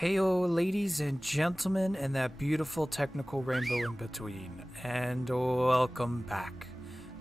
Heyo, ladies and gentlemen, and that beautiful technical rainbow in between, and welcome back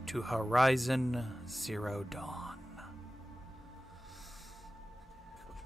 to Horizon Zero Dawn.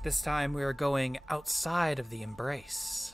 This time we are going outside of the embrace.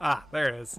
Ah, there it is.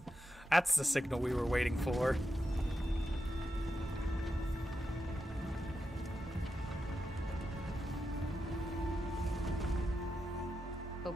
That's the signal we were waiting for.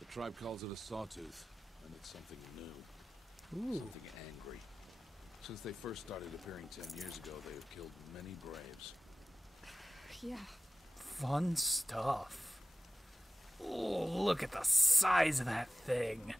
The tribe calls it a sawtooth, and it's something new. Ooh. Something angry. Since they first started appearing ten years ago, they have killed many braves. Yeah. Fun stuff. Oh, look at the size of that thing.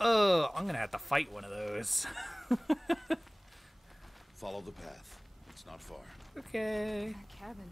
Oh, I'm gonna have to fight one of those. Follow the path. It's not far. okay. That cabin.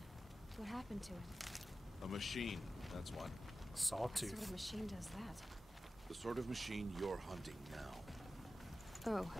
What happened to it? A machine, that's what. What sort of machine does that? The sort of machine you're hunting now. Oh.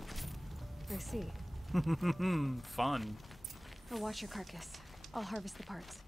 I see. Fun. I'll watch your carcass. I'll harvest the parts.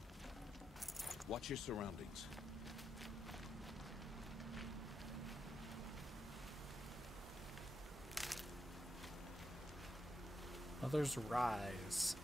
Watch your surroundings. Others rise.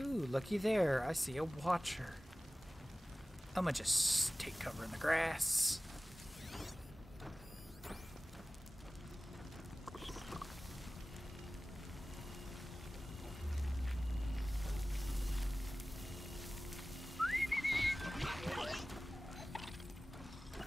Ooh, looky there. I see a watcher. I'm gonna just take cover in the grass.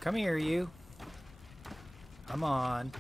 Come here, you. Come on.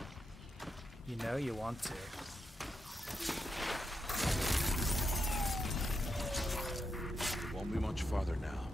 You know you want to. Won't be much farther now.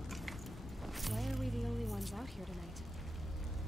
Why are we the only ones out here tonight?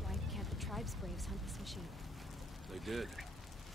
Why can't the tribe's braves hunt this machine? They did.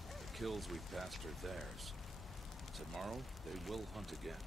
The kills we passed are theirs. Tomorrow, they will hunt again.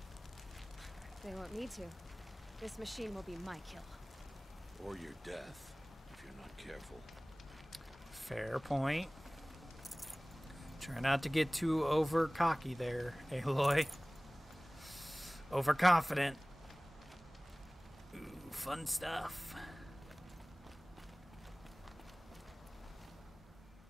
They won't need to. This machine will be my kill. Or your death, if you're not careful. Fair point. Try not to get too over cocky there, Aloy. Overconfident. Ooh, fun stuff.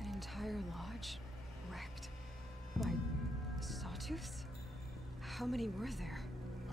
An entire lodge? Wrecked. By sawtooths? How many were there?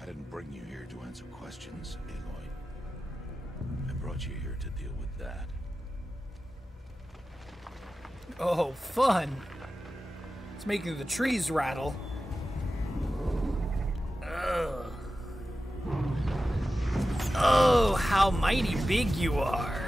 I didn't bring you here to answer questions, Aloy. I brought you here to deal with that. Oh, fun! It's making the trees rattle. Ugh. Oh, how mighty big you are!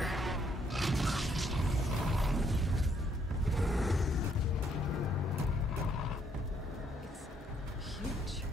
It's huge.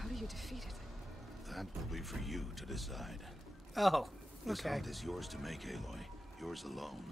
How do you defeat it? That will be for you to decide. Oh, This okay. hunt is yours to make, Aloy. Yours alone.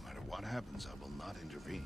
No matter what happens, I will not intervene.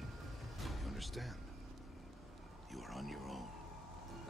You understand? You are on your own.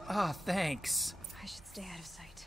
Ah, thanks. I should stay out of sight.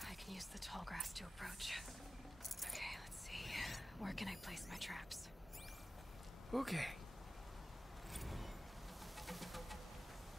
I can use the tall grass to approach. Okay, let's see. Where can I place my traps? Okay.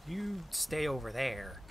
You stay over there.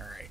Alright.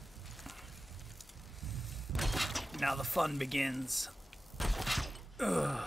Now the fun begins. Ugh.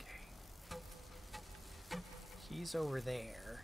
Okay. He's over there.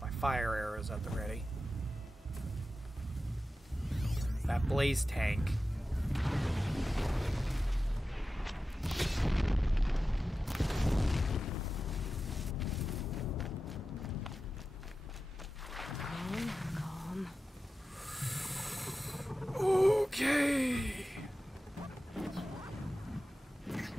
My fire arrows at the ready. That blaze tank.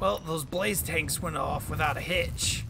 Well, those blaze tanks went off without a hitch.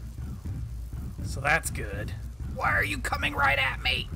So that's good. Why are you coming right at me?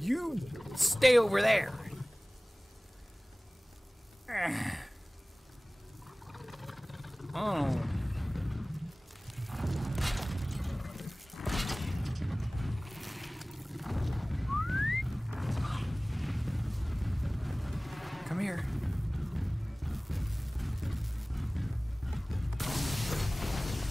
You stay over there.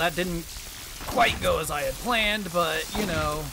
That didn't quite go as I had planned, but you know.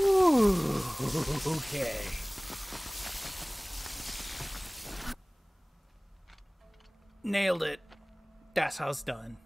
Ooh, okay. Nailed it. That's how it's done.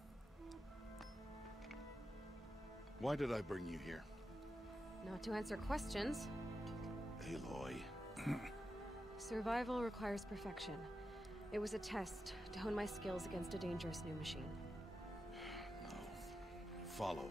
Why did I bring you here? Not to answer questions. Aloy. Survival requires perfection. It was a test to hone my skills against a dangerous new machine. No. Follow.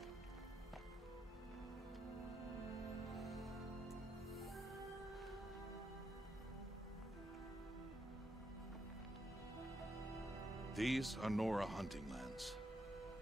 These are Nora hunting lands.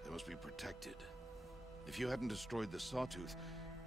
They must be protected. If you hadn't destroyed the Sawtooth,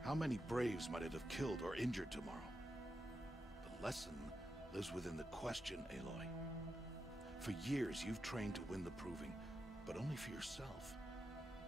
how many Braves might it have killed or injured tomorrow? The lesson lives within the question, Aloy. For years, you've trained to win the Proving, but only for yourself.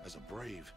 As a Brave,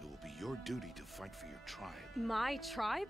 it will be your duty to fight for your tribe. My tribe?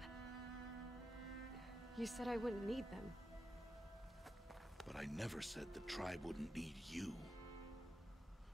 You said I wouldn't need them. But I never said the tribe wouldn't need you.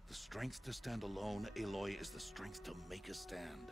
The strength to stand alone, Aloy, is the strength to make a stand.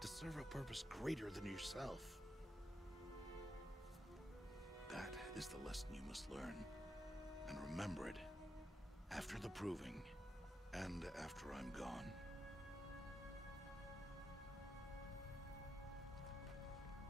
To serve a purpose greater than yourself. That is the lesson you must learn. And remember it. After the proving. And after I'm gone.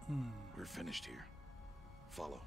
Hmm. We're finished here. Follow.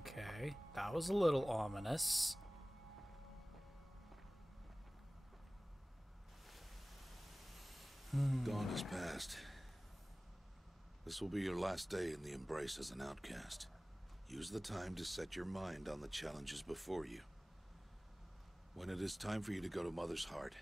Okay, that was a little ominous. Hmm. Dawn has passed. This will be your last day in the Embrace as an outcast. Use the time to set your mind on the challenges before you. When it is time for you to go to Mother's Heart,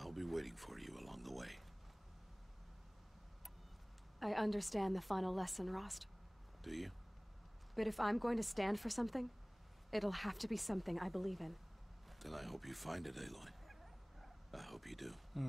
I'll be waiting for you along the way. I understand the final lesson, Rost. Do you? But if I'm going to stand for something, it'll have to be something I believe in. Then I hope you find it, Aloy. I hope you do. Hmm.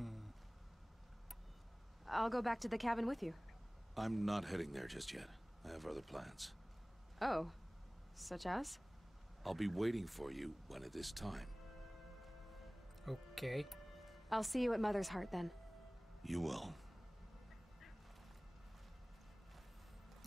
I'll go back to the cabin with you. I'm not heading there just yet. I have other plans. Oh. Such as? I'll be waiting for you when it is time. Okay. I'll see you at Mother's Heart then. You will.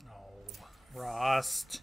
Oh, Rost.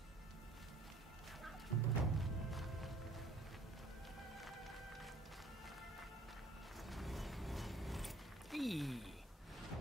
Eee.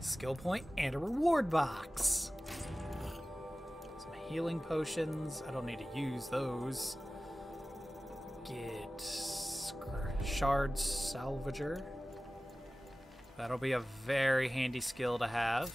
Skill point and a reward box. Healing potions. I don't need to use those. Get shard salvager. That'll be a very handy skill to have.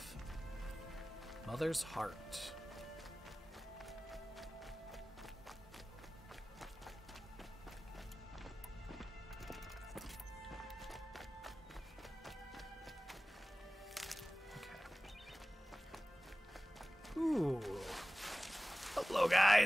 Mother's Heart.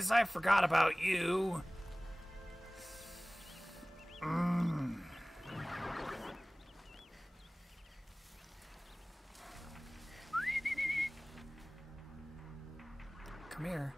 Guys. I forgot about you. Mm. Come here.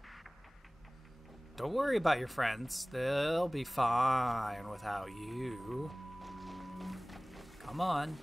Don't worry about your friends. They'll be fine without you. Come on.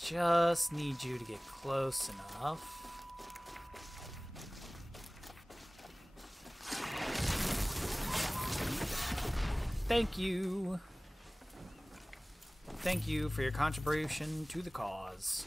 Just need you to get close enough. Thank you. Thank you for your contribution to the cause.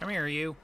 Come here, you.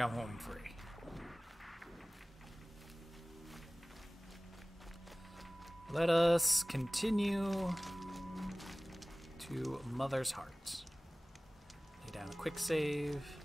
Think I'm home free. Let us continue to Mother's Heart. Lay down a quick save.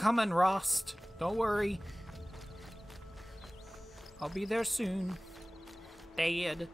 Coming, Rost. Don't worry. I'll be there soon. Dad.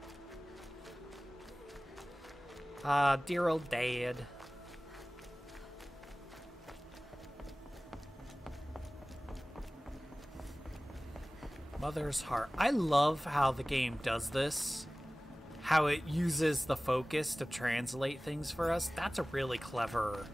Ah, dear old dad. Mother's Heart. I love how the game does this. How it uses the focus to translate things for us. That's a really clever.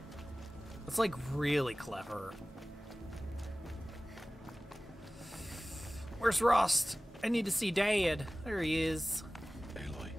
It's like really clever. Where's Rost? I need to see Dad. There he is. Aloy,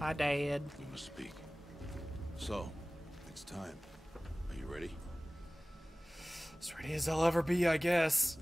Hi, Dad. we must speak. So, it's time. Are you ready? As ready as I'll ever be, I guess.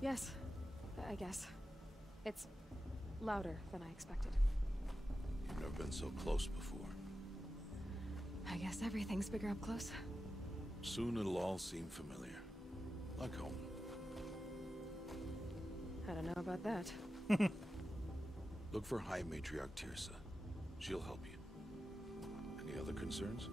Yes, I guess. It's louder than I expected. You've never been so close before. I guess everything's bigger up close. Soon it'll all seem familiar. Like home. I don't know about that. Look for High Matriarch Teersa. She'll help you. Any other concerns?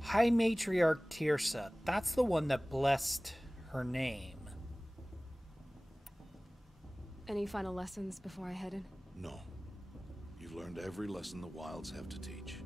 High Matriarch Teersa. That's the one that blessed her name. Any final lessons before I head in? No. You've learned every lesson the Wilds have to teach.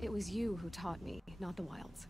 It was you who taught me, not the wilds.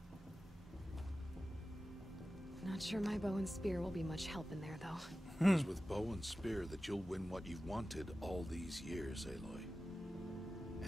Not sure my bow and spear will be much help in there, though. Hmm. It's with bow and spear that you'll win what you've wanted all these years, Aloy.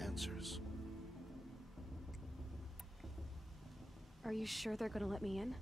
Answers. Are you sure they're gonna let me in?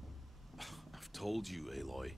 I've told you, Aloy.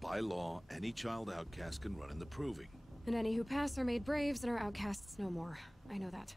By law, any child outcast can run in the proving. And any who pass are made braves and are outcasts no more. I know that.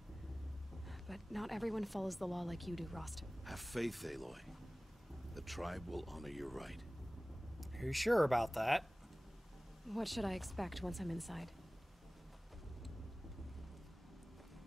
But not everyone follows the law like you do, Rost. Have faith, Aloy. The tribe will honor your right. Are you sure about that? What should I expect once I'm inside?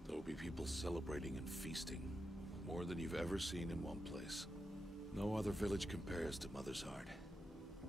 There will be people celebrating and feasting. More than you've ever seen in one place. No other village compares to Mother's Heart.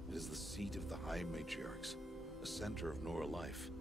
It is the seat of the High Matriarchs, a center of Nora life,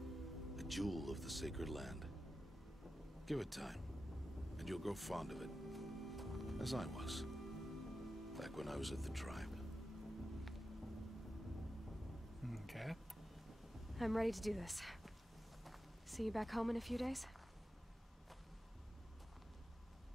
a jewel of the sacred land. Give it time, and you'll grow fond of it. As I was, back when I was at the tribe. I'm ready to do this. See you back home in a few days?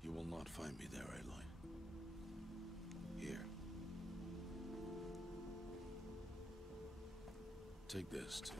You will not find me there, Aloy. Here. Take this, to...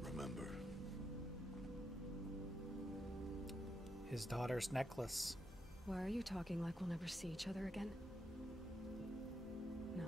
Remember, His daughter's necklace. Why are you talking like we'll never see each other again? No.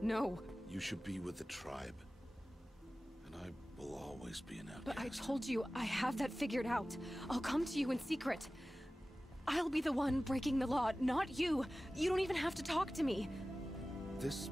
No! You should be with the tribe. And I will always be an outcast. But I told you, I have that figured out. I'll come to you in secret. I'll be the one breaking the law, not you. You don't even have to talk to me. This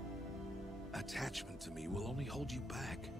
attachment to me will only hold you back.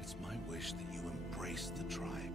It's my wish that you embrace the tribe.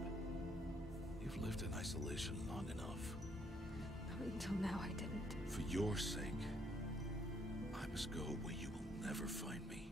You've lived in isolation long enough. Until now, I didn't. For your sake, I must go where you never find me.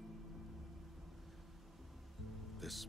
This...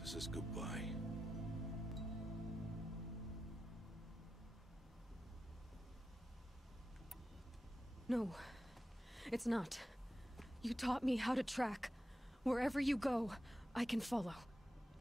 This is goodbye. No, it's not. You taught me how to track. Wherever you go, I can follow.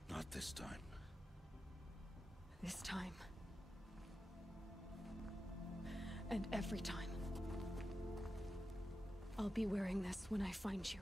Not this time. This time. And every time. I'll be wearing this when I find you.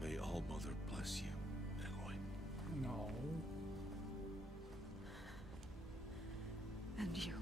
May All Mother bless you, Aloy. No. And you.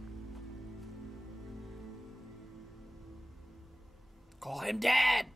Call him dad.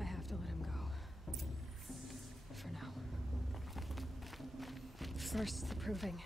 I have to let him go. For now. First, the proving.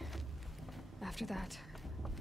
After that,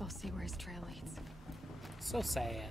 I'll see where his trail leads. So sad.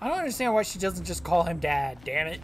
I don't understand why she doesn't just call him dad. Damn it.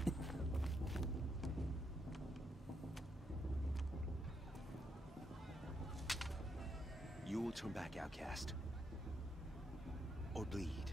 You will turn back, outcast. Or bleed.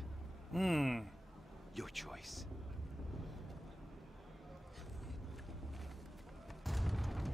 Hmm. Your choice.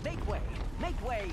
Make way! Make way!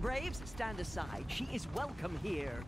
Braves, stand aside. She is welcome here.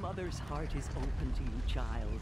Mother's heart is open to you, child.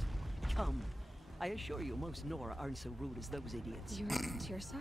Come. I assure you, most Nora aren't so rude as those idiots. You're Teersa?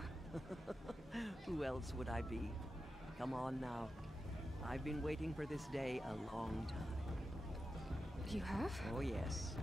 Who else would I be? Come on now. I've been waiting for this day a long time. You have? Oh, yes.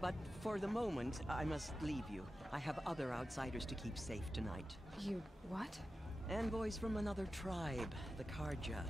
But for the moment, I must leave you. I have other outsiders to keep safe tonight. You what? Envoys from another tribe, the Carja.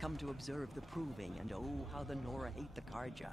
Come to observe the proving, and oh, how the Nora hate the Carja.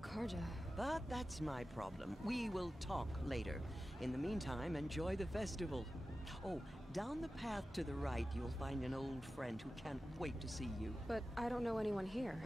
Carja. But that's my problem. We will talk later. In the meantime, enjoy the festival. Oh, down the path to the right, you'll find an old friend who can't wait to see you. But I don't know anyone here.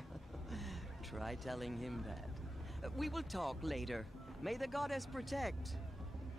Try telling him that. Uh, We will talk later. May the goddess protect.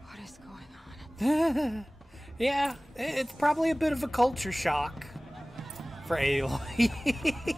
What is going on? Yeah, it's probably a bit of a culture shock for Aloy.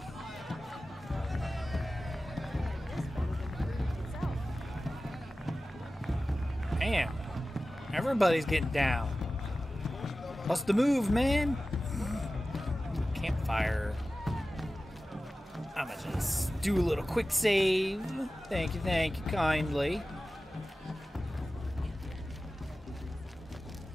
Damn, everybody's getting down. What's the move, man? Campfire. I'm gonna just do a little quick save. Thank you, thank you kindly.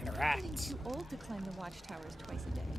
Interact. Getting too old to climb the watchtowers twice a day.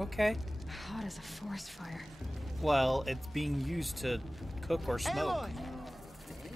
Okay. Hot as a forest fire. Well, it's being used to cook or smoke. Aloy!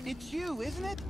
It's you, isn't it?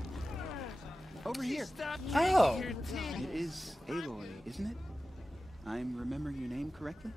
Over here. Oh, It is Aloy, isn't it? I'm remembering your name correctly?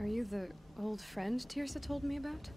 Are you the old friend Teersa told me about?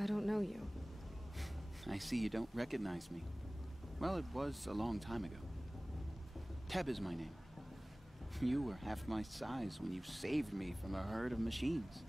I don't know you. I see you don't recognize me. Well, it was a long time ago. Teb is my name. You were half my size when you saved me from a herd of machines.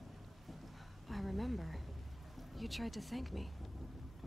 I remember. You tried to thank me.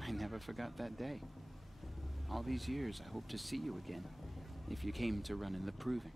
I never forgot that day. All these years, I hope to see you again, if you came to run in the proving.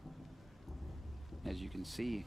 As you can see,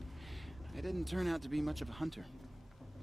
I didn't turn out to be much of a hunter.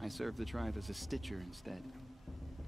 I served the tribe as a stitcher instead,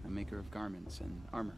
a maker of garments and armor.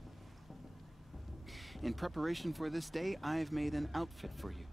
In preparation for this day, I've made an outfit for you.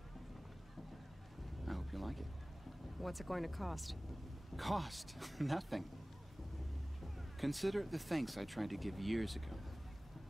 I hope you like it. What's it going to cost? Cost? Nothing. Consider the thanks I tried to give years ago.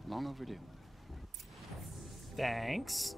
Long overdue. thanks.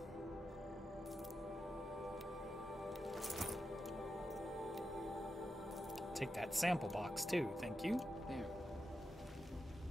Take that sample box too, thank you. There.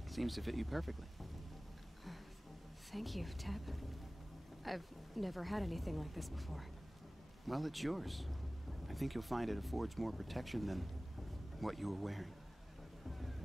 Seems to fit you perfectly. Thank you, Teb. I've never had anything like this before. Well, it's yours. I think you'll find it affords more protection than what you were wearing.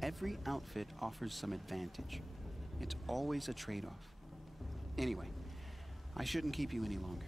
Every outfit offers some advantage. It's always a trade-off. Anyway, I shouldn't keep you any longer.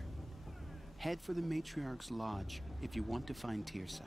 Head for the Matriarch's Lodge if you want to find Teersa.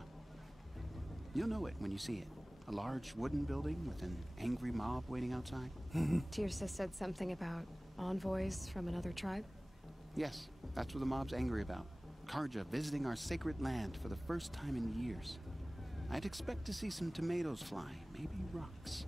You'll know it when you see it. A large wooden building with an angry mob waiting outside. Mm-hmm. Teersa said something about envoys from another tribe. Yes, that's what the mob's angry about. Carja visiting our sacred land for the first time in years. I'd expect to see some tomatoes fly, maybe rocks.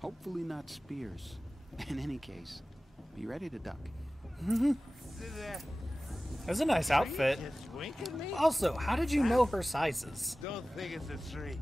Hopefully not spears. In any case, be ready to duck. Mm-hmm. That's a nice outfit. Just wink at me? Also, how did you know her sizes? Don't think it's a tree.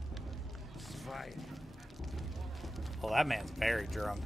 It's fire. Well, that man's very drunk.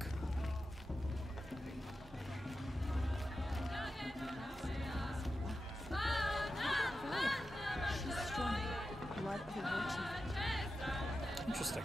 Interesting.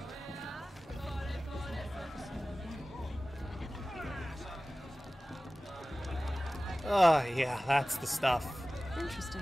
Oh, yeah, that's the stuff. Interesting.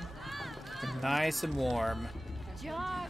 Nice and warm. Jog!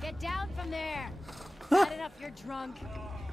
Get down from there! Cut it up, you're drunk.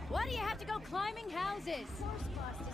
Why do you have to go climbing houses?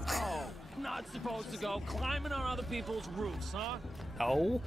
Oh, not supposed to go climbing on other people's roofs, huh? No.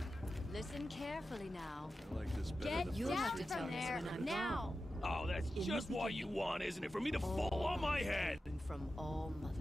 Listen carefully now. I like this better Get than down first from time. there now! Oh, that's just what you want, isn't it? For me to fall on my head. From All Mother.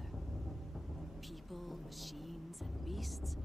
People, machines, and beasts,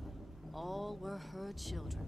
all were her children.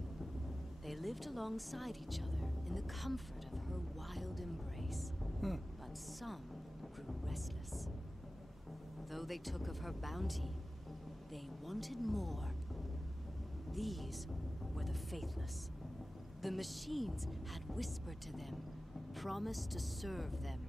They lived alongside each other in the comfort of her wild embrace. Hmm. But some grew restless. Though they took of her bounty, they wanted more. These were the faithless. The machines had whispered to them, promised to serve them,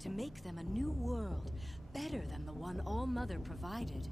to make them a new world, better than the one All Mother provided.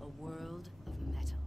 A world of metal.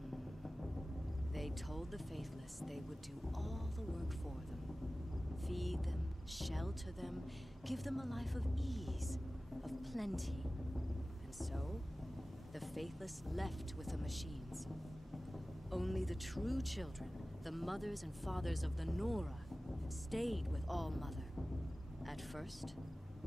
Hmm. They told the faithless they would do all the work for them. Feed them, shelter them, give them a life of ease, of plenty. And so, the faithless left with the machines. Only the true children, the mothers and fathers of the Nora, stayed with All Mother. At first,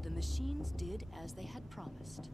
the machines did as they had promised.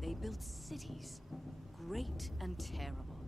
They built cities, great and terrible,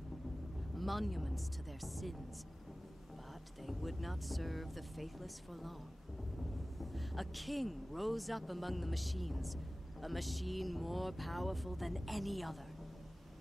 monuments to their sins. But they would not serve the faithless for long. A king rose up among the machines, a machine more powerful than any other.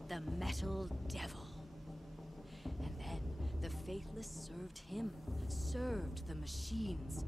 The Metal Devil. Faithless served him, served the machines.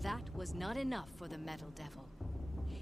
That was not enough for the Metal Devil.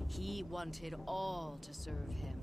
He wanted all to serve him,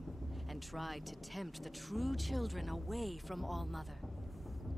and tried to tempt the true children away from All Mother.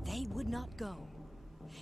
They would not go.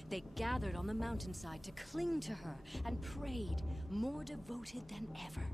They gathered on the mountainside to cling to her and prayed, more devoted than ever.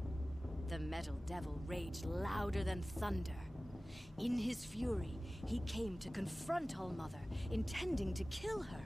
The Metal Devil raged louder than thunder. In his fury, he came to confront All Mother, intending to kill her.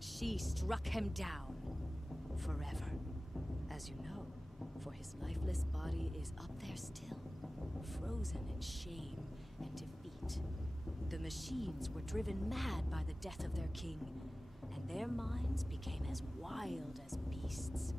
She struck him down. Forever. As you know, for his lifeless body is up there still, frozen in shame and defeat. The machines were driven mad by the death of their king, and their minds became as wild as beasts.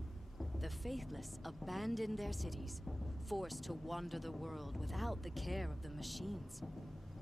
The faithless abandoned their cities, forced to wander the world without the care of the machines.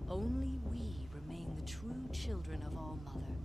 Only we remain the true children of All Mother.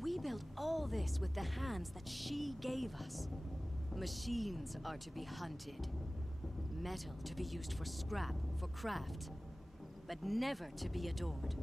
We built all this with the hands that she gave us. Machines are to be hunted. Metal to be used for scrap, for craft. But never to be adored.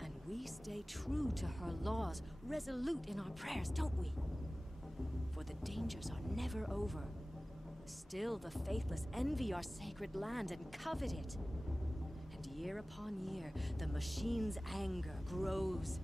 And we stay true to her laws, resolute in our prayers, don't we? For the dangers are never over. Still, the faithless envy our sacred land and covet it. And year upon year, the machine's anger grows,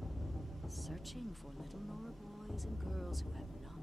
searching for little Nora boys and girls who have not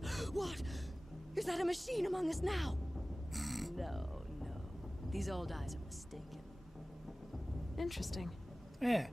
behaved. what? Is that a machine among us now? no, no. These old eyes are mistaken. Interesting. Yeah.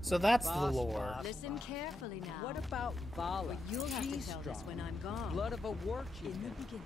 So that's the lore. boss. Listen carefully now. What about Vala? You'll have She's to tell strong. this when I'm gone. Blood of a war chief. In the beginning.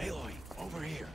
Aloy, over here.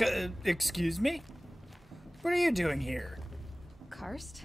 Uh, excuse me? What are you doing here? Karst?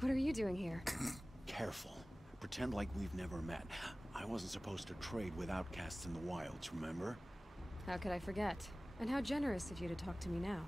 What are you doing here? Careful. Pretend like we've never met. I wasn't supposed to trade with outcasts in the wilds, remember? How could I forget? And how generous of you to talk to me now.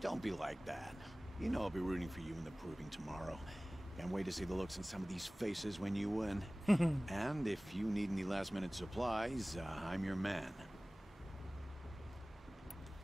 Don't be like that. You know I'll be rooting for you in the proving tomorrow. Can't wait to see the looks on some of these faces when you win. and if you need any last minute supplies, uh, I'm your man.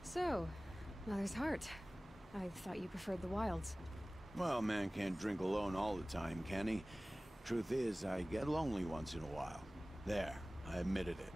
So, Mother's Heart. I thought you preferred the wilds. Well, man can't drink alone all the time, can he? Truth is, I get lonely once in a while. There, I admitted it.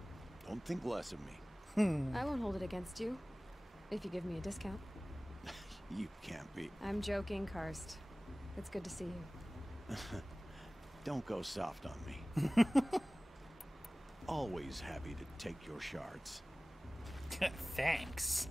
Don't think less of me. I won't hold it against you. If you give me a discount. You can't be. I'm joking, Karst. It's good to see you. Don't go soft on me. Always happy to take your shards. Thanks.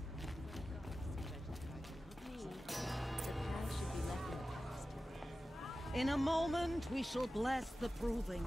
In a moment, we shall bless the proving.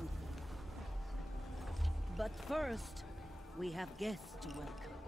But first, We have guests to welcome.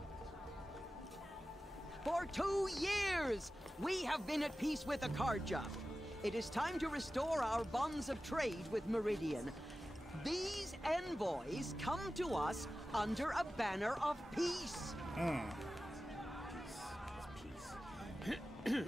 For two years, we have been at peace with Akarja. It is time to restore our bonds of trade with Meridian. These envoys come to us under a banner of peace. Hmm.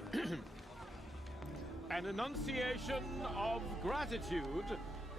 An enunciation of gratitude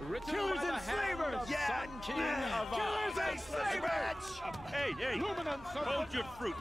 written Killers by the and hand slavers! of Yeah! Sun King Yeah! of Killers and slavers! Hey, hey! Luminance Hold your fruit,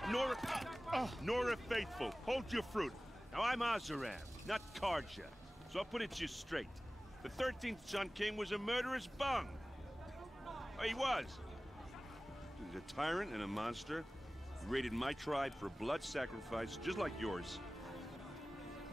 Nora. Nora Faithful, hold your fruit. Now I'm Oseram, not Carja, so I'll put it to you straight. The 13th Sun King was a murderous bung. Oh, he was. He was a tyrant and a monster. He raided my tribe for blood sacrifice, just like yours.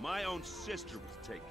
My own sister was taken.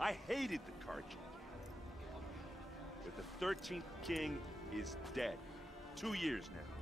I hated the Carja. But the 13th king is dead. Two years now.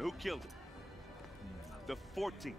Who killed him? The 14th.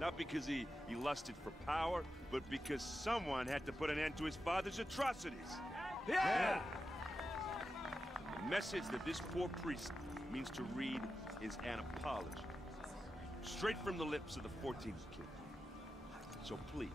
Not because he, he lusted for power, but because someone had to put an end to his father's atrocities. Yeah! The message that this poor priest means to read is an apology. Straight from the lips of the 14th king. So please,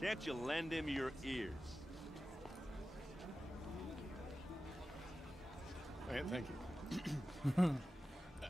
can't you lend him your ears? Eh, Thank you.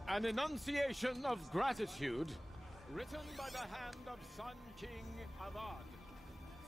An enunciation of gratitude written by the hand of Sun King Avad,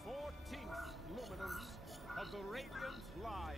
14th luminance of the Radiant Line.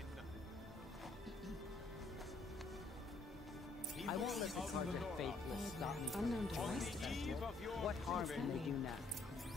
I won't let the People of Carja faithless stop me from Unknown doing device this. eve of your What harm can they do now?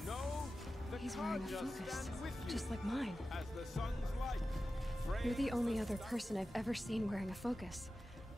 Know the He's wearing a Carja focus, stand with you just like mine. as the sun's light You're the only other person I've ever seen wearing a focus.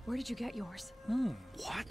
Where did you get yours? Hmm. What?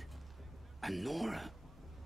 A Nora?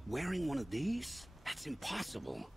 Wearing one of these? That's impossible.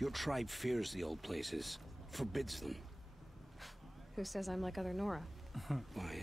Your tribe fears the old places, forbids them. Who says I'm like other Nora? Why,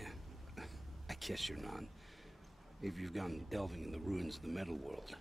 uh, I guess you're not. If you've gone delving in the ruins of the metal world.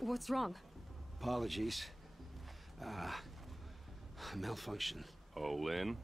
What's wrong? Apologies. Uh, a malfunction. Oh, Lynn,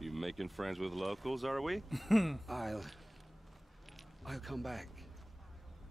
you making friends with locals, are we? I'll... I'll come back.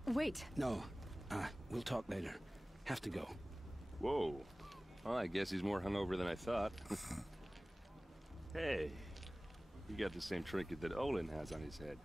Wait, No, uh, we'll talk later. Have to go. Whoa. Well, I guess he's more hungover than I thought. hey, you got the same trinket that Olin has on his head.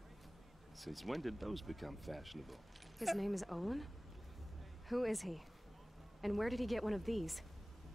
Since when did those become fashionable? his name is Olin? Who is he? And where did he get one of these?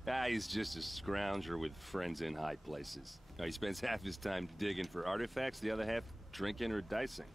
Ah, he's just a scrounger with friends in high places. Now, he spends half his time digging for artifacts, the other half drinking or dicing.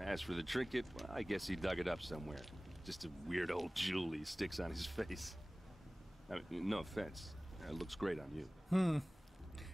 As for the trinket, well, I guess he dug it up somewhere. Just a weird old jewel he sticks on his face. I mean, no offense. It looks great on you. Hmm.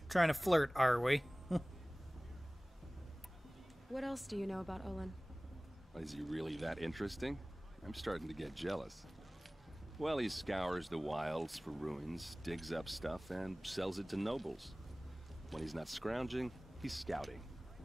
Trying to flirt, are we? What else do you know about Olin? Is he really that interesting? I'm starting to get jealous. Well, he scours the wilds for ruins, digs up stuff, and sells it to nobles. When he's not scrounging, he's scouting.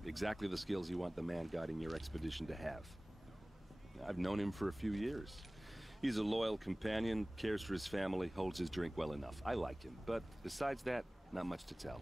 Exactly the skills you want the man guiding your expedition to have. I've known him for a few years. He's a loyal companion, cares for his family, holds his drink well enough. I like him, but besides that, not much to tell.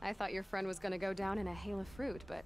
I thought your friend was gonna go down in a hail of fruit, but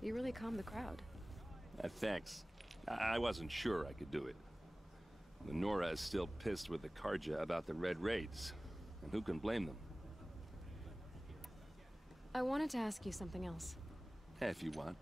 you really calmed the crowd. Uh, thanks. I-, I wasn't sure I could do it. The Nora is still pissed with the Carja about the Red Raids. And who can blame them? I wanted to ask you something else. Eh, if you want.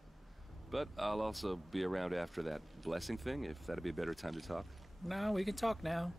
But I'll also be around after that blessing thing, if that'd be a better time to talk. No, we can talk now.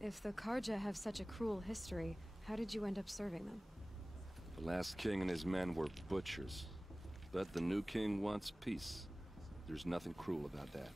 If the Carja have such a cruel history, how did you end up serving them? The last king and his men were butchers. But the new king wants peace. There's nothing cruel about that.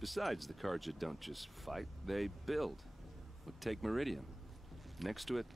Besides, the Carja don't just fight, they build. Look, take Meridian. Next to it,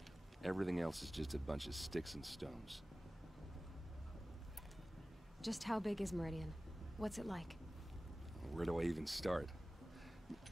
everything else is just a bunch of sticks and stones. Just how big is Meridian? What's it like? Where do I even start?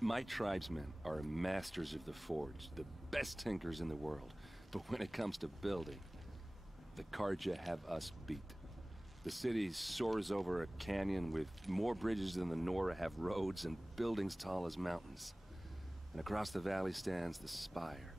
My tribesmen are masters of the forge, the best tinkers in the world. But when it comes to building, the Carja have us beat. The The city soars over a canyon with more bridges than the Nora have roads and buildings tall as mountains. And across the valley stands the spire,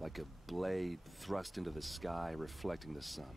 like a blade thrust into the sky reflecting the sun.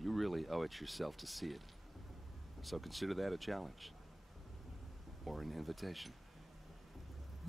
You really owe it yourself to see it. So consider that a challenge. Or an invitation.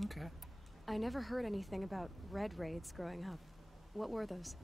Okay. I never heard anything about red raids growing up. What were those?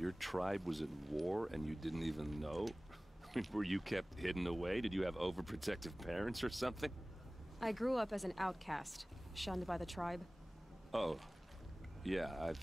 Your tribe was at war and you didn't even know? Were you kept hidden away? Did you have overprotective parents or something? I grew up as an outcast, shunned by the tribe. Oh, yeah, I've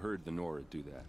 heard the Nora do that.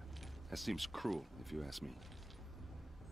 That seems cruel, if you ask me.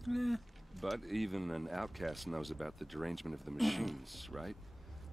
Eh. But even an outcast knows about the derangement of the machines, right?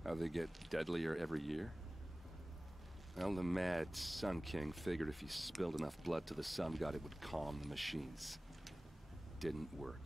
How they get deadlier every year? Well, the mad Sun King figured if he spilled enough blood to the Sun God, it would calm the machines. Didn't work.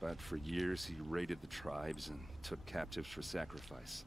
But for years, he raided the tribes and took captives for sacrifice.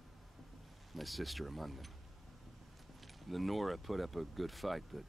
My sister among them. The Nora put up a good fight, but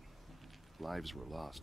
lives were lost.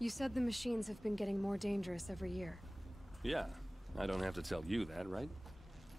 You said the machines have been getting more dangerous every year. Yeah, I don't have to tell you that, right?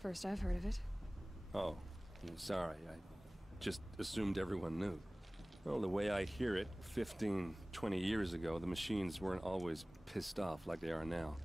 First I've heard of it. Oh, well, sorry, I just assumed everyone knew. Well, the way I hear it, 15, 20 years ago, the machines weren't always pissed off like they are now.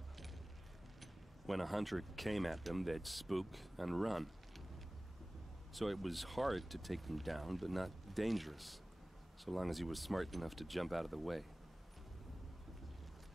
When a hunter came at them, they'd spook and run. So it was hard to take them down, but not dangerous, so long as he was smart enough to jump out of the way.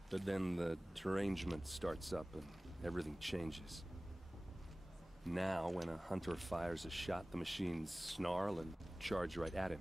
But then the derangement starts up and everything changes. Now, when a hunter fires a shot, the machines snarl and charge right at him.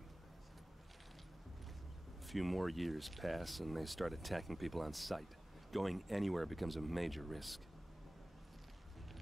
A few more years pass and they start attacking people on sight. Going anywhere becomes a major risk.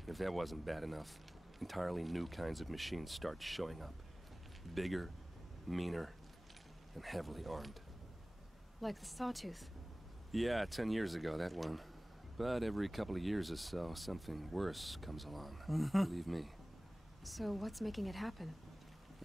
If that wasn't bad enough, entirely new kinds of machines start showing up. Bigger, meaner, and heavily armed. Like the Sawtooth. Yeah, ten years ago, that one. But every couple of years or so, something worse comes along. Mm-hmm. Believe me. So what's making it happen?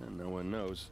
And no one knows.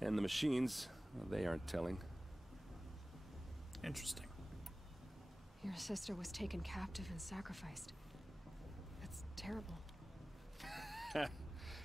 And the machines, well, they aren't telling. Interesting. Your sister was taken captive and sacrificed. That's terrible.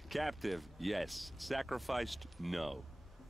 Captive, yes. Sacrificed, no.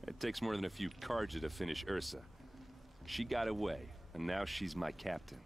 It takes more than a few Carja to finish Ersa. She got away, and now she's my captain.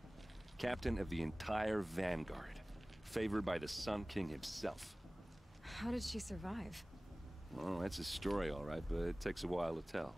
Captain of the entire Vanguard. Favored by the Sun King himself. How did she survive? Well, that's a story, all right, but it takes a while to tell.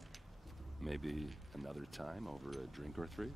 Maybe another time over a drink or three?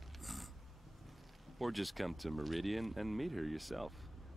Or just come to Meridian and meet her yourself.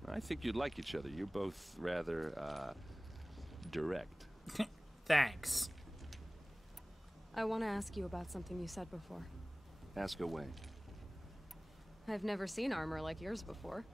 I think you'd like each other. You're both rather, uh, direct. Thanks. I want to ask you about something you said before. Ask away. I've never seen armor like yours before.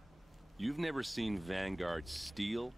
You've never seen Vanguard steel?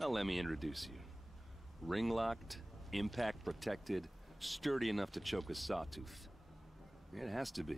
Now let me introduce you. Ring-locked, impact-protected, sturdy enough to choke a sawtooth. It has to be.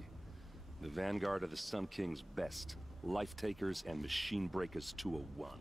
The Vanguard of the Sun King's best. Life-takers and machine breakers to a one.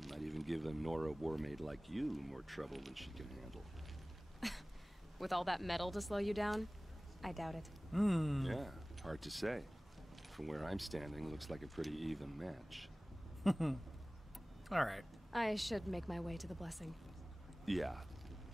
You might even give a Nora Warmaid like you more trouble than she can handle. With all that metal to slow you down? I doubt it. Hmm. Yeah, hard to say. From where I'm standing, looks like a pretty even match. All right. I should make my way to the blessing. Yeah.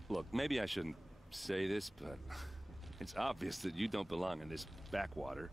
Look, maybe I shouldn't say this, but it's obvious that you don't belong in this backwater.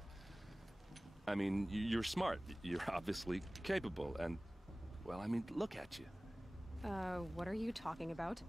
I mean, you're smart. You're obviously capable, and, well, I mean, look at you. Uh, what are you talking about?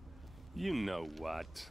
You know what.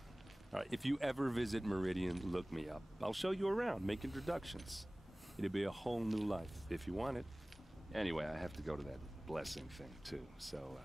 All right, if you ever visit Meridian, look me up. I'll show you around, make introductions. It'll be a whole new life, if you want it. Anyway, I have to go to that blessing thing, too, so, uh,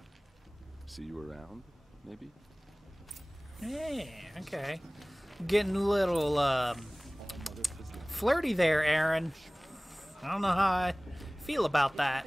see you around, maybe? Yeah, okay. Getting a little um, flirty there, Erend. I don't know how I feel about that.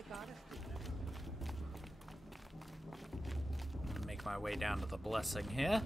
Make my way down to the blessing here.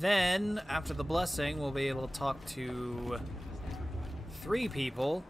Then, after the blessing, we'll be able to talk to three people.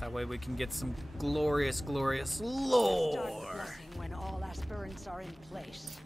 That way we can get some glorious, glorious Start lore. the blessing when all aspirants are in place.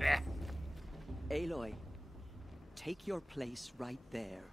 Eh. Aloy, take your place right there.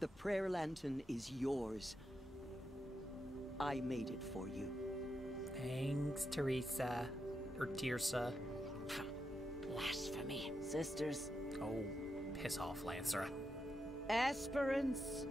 The prayer lantern is yours. I made it for you. Thanks, Teresa. Or Teersa. Blasphemy. Sisters. Oh, piss off, Lansra. Aspirants,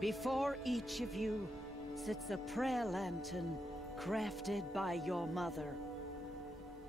before each of you sits a prayer lantern crafted by your mother.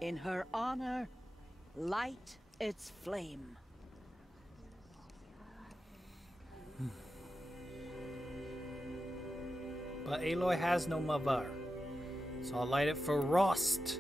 In her honor, light its flame. But Aloy has no mother. So I'll light it for Rost.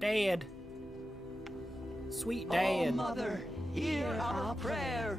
Dad. Sweet Oh. Mother, hear our prayer.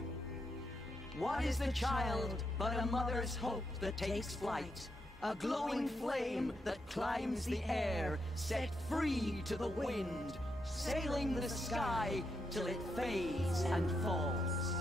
What is the child but a mother's hope that takes flight? A glowing flame that climbs the air, set free to the wind, sailing the sky till it fades and falls.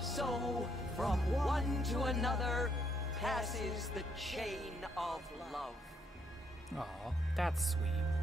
So, from one to another, passes the chain of love. Aw, that's sweet.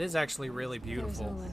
It is actually really beautiful.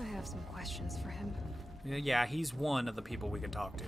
I have some questions for him. Yeah, he's one of the people we can talk to.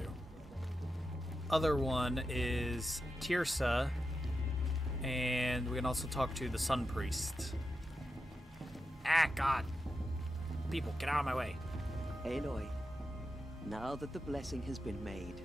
Other one is Teersa, and we can also talk to the Sun Priest. Ah, God. People, get out of my way. Aloy, now that the blessing has been made,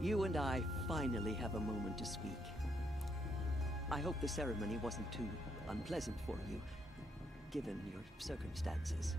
you and I finally have a moment to speak. I hope the ceremony wasn't too unpleasant for you, given your circumstances.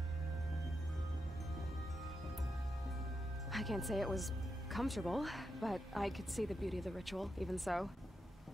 I can't say it was comfortable, but I could see the beauty of the ritual, even so.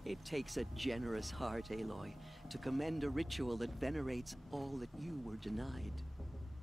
It takes a generous heart, Aloy, to commend a ritual that venerates all that you were denied.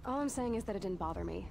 All I'm saying is that it didn't bother me.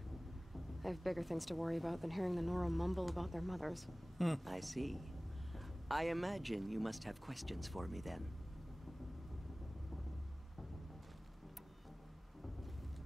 I have bigger things to worry about than hearing the Nora mumble about their mothers. Hmm. I see. I imagine you must have questions for me then.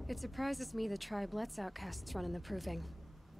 It surprises me the tribe lets outcasts run in the proving.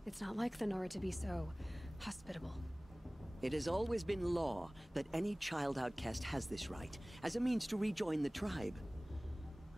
It's not like the Nora to be so hospitable. It has always been law that any child outcast has this right, as a means to rejoin the tribe.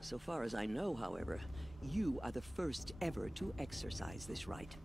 So far as I know, however, you are the first ever to exercise this right.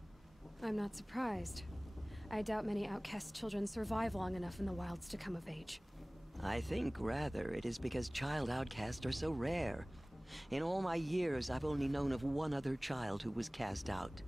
I'm not surprised. I doubt many outcast children survive long enough in the wilds to come of age. I think, rather, it is because child outcasts are so rare. In all my years, I've only known of one other child who was cast out.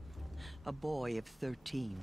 A boy of 13,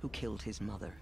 who killed his mother.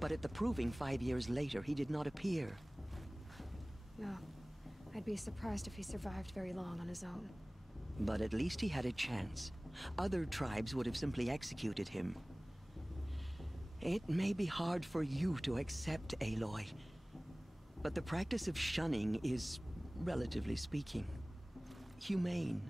But at the proving five years later, he did not appear. No. I'd be surprised if he survived very long on his own. But at least he had a chance. Other tribes would have simply executed him. It may be hard for you to accept, Aloy. But the practice of shunning is, relatively speaking, humane.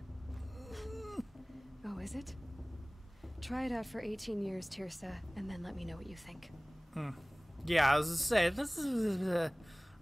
Oh, is it? Try it out for 18 years, Teersa, and then let me know what you think. Hmm. Yeah, I was gonna say, this is, uh,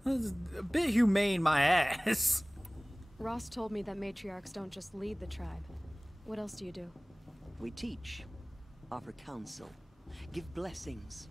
this is a bit humane, my ass. Rost told me that matriarchs don't just lead the tribe. What else do you do? We teach, offer counsel, give blessings.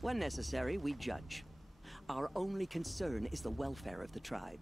When necessary, we judge. Our only concern is the welfare of the tribe.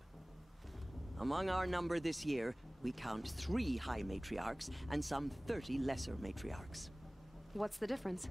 Among our number this year, we count three High Matriarchs and some 30 Lesser Matriarchs. What's the difference?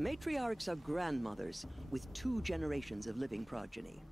Matriarchs are grandmothers with two generations of living progeny.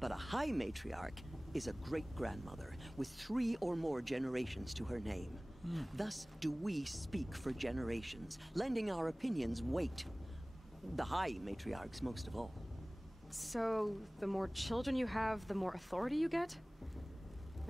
But a High Matriarch is a great-grandmother with three or more generations to her name. Hmm. Thus do we speak for generations, lending our opinions weight. The High Matriarchs most of all. So, the more children you have, the more authority you get?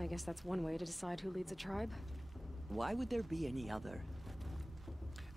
I guess that's one way to decide who leads a tribe. Why would there be any other?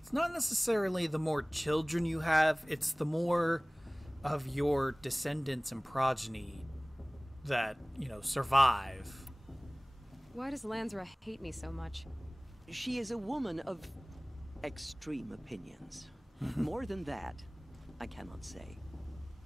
It's not necessarily the more children you have, it's the more of your descendants and progeny that, you know, survive. Why does Lansra hate me so much? She is a woman of extreme opinions. Mm-hmm. More than that, I cannot say.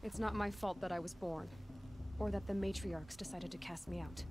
It's not my fault that I was born. Or that the matriarchs decided to cast me out.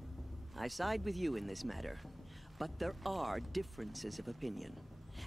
I side with you in this matter. But there are differences of opinion.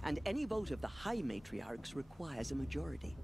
And any vote of the High Matriarchs requires a majority.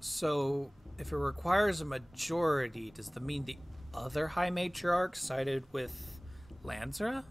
So, if it requires a majority, does that mean the other High Matriarch sided with Lansra?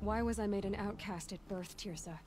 Why was I made an outcast at birth, Teersa?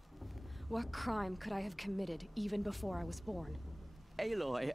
What crime could I have committed even before I was born? Aloy,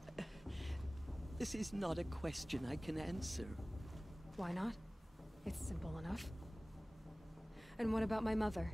this is not a question I can answer. Why not? It's simple enough. And what about my mother?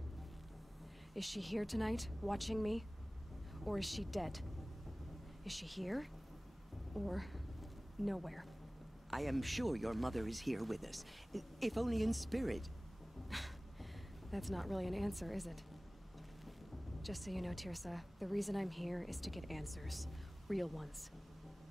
Is she here tonight, watching me? Or is she dead? Is she here? Or nowhere? I am sure your mother is here with us, if only in spirit. That's not really an answer, is it? Just so you know, Teersa, the reason I'm here is to get answers. Real ones.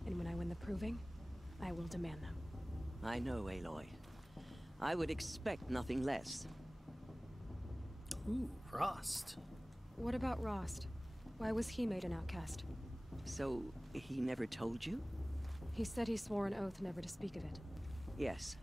And when I win the proving, I will demand them. I know, Aloy. I would expect nothing less. Ooh, Rost. What about Rost? Why was he made an outcast? So, he never told you? He said he swore an oath never to speak of it. Yes.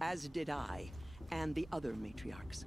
As did I, and the other matriarchs.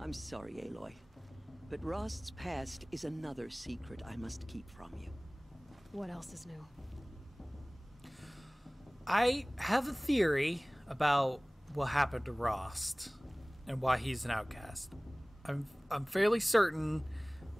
I'm sorry, Aloy. But Rost's past is another secret I must keep from you. What else is new? I have a theory about what happened to Rost and why he's an outcast. I'm I'm fairly certain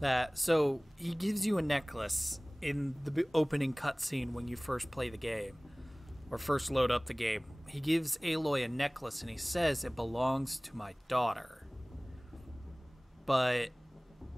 that so he gives you a necklace in the opening cutscene when you first play the game or first load up the game. He gives Aloy a necklace and he says it belongs to my daughter. But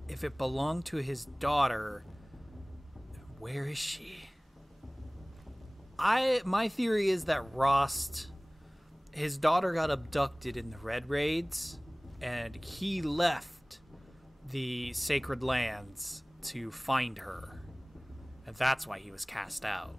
if it belonged to his daughter, where is she? I my theory is that Rost his daughter got abducted in the Red Raids and he left the sacred lands to find her. And that's why he was cast out.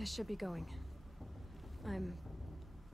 I should be going. I'm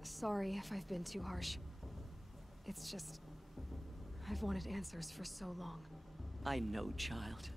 sorry if I've been too harsh. It's just I've wanted answers for so long. I know, child.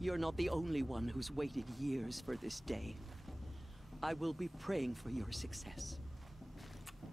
You're not the only one who's waited years for this day. I will be praying for your success.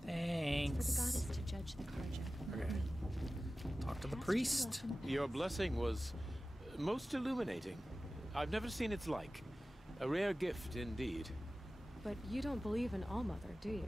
Thanks. For the goddess to judge the Carja. Okay. Talk to the priest. Your blessing was uh, most illuminating. I've never seen its like. A rare gift indeed. But you don't believe in All Mother, do you?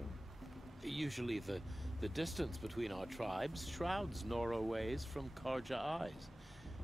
Usually the, the distance between our tribes shrouds Nora ways from Carja eyes.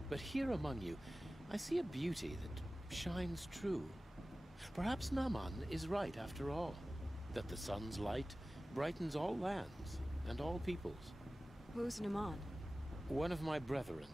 But here among you, I see a beauty that shines true. Perhaps Naman is right after all, that the sun's light brightens all lands and all peoples. Who's Naman? One of my brethren,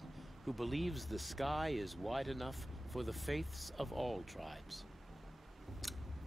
who believes the sky is wide enough for the faiths of all tribes.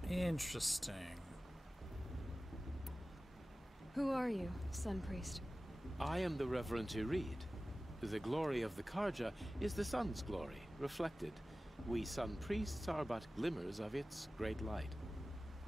Interesting. Who are you, Sun Priest? I am the Reverend Irid. The glory of the Carja is the sun's glory, reflected. We sun priests are but glimmers of its great light.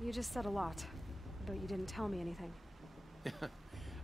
You just said a lot, but you didn't tell me anything.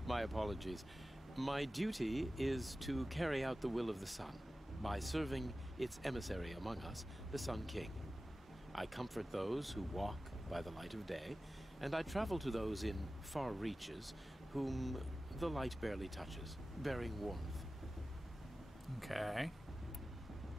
My apologies. My duty is to carry out the will of the sun by serving its emissary among us, the Sun King. I comfort those who walk by the light of day, and I travel to those in far reaches whom the light barely touches, bearing warmth. Okay.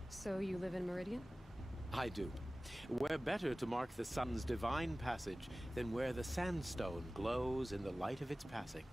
So you live in Meridian? I do. Where better to mark the sun's divine passage than where the sandstone glows in the light of its passing?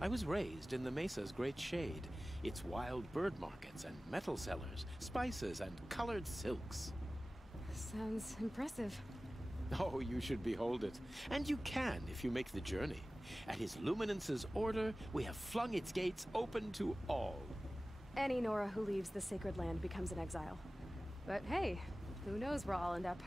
I was raised in the mesa's great shade, its wild bird markets and metal cellars, spices and colored silks. Sounds impressive. Oh, you should behold it. And you can if you make the journey. At his luminance's order, we have flung its gates open to all. Any Nora who leaves the sacred land becomes an exile. But hey, who knows where I'll end up.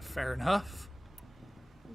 Fair enough.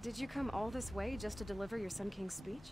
Did you come all this way just to deliver your Sun King's speech?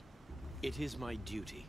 It is my duty,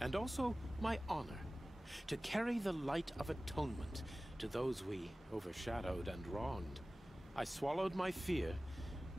and also my honor, to carry the light of atonement to those we overshadowed and wronged. I swallowed my fear,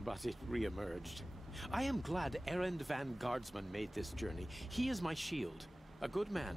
but it reemerged. I am glad Erend Vanguardsman made this journey. He is my shield. A good man.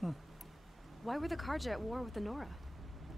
Hmm. Why were the Carja at war with the Nora?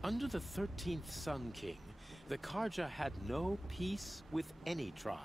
Under the 13th Sun King, the Carja had no peace with any tribe.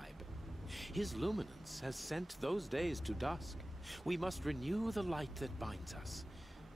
His luminance has sent those days to dusk. We must renew the light that binds us,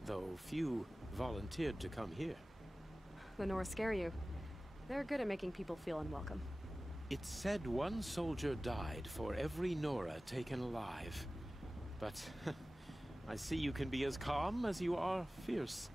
though few volunteered to come here. The Nora scare you. They're good at making people feel unwelcome. It's said one soldier died for every Nora taken alive. But I see you can be as calm as you are fierce.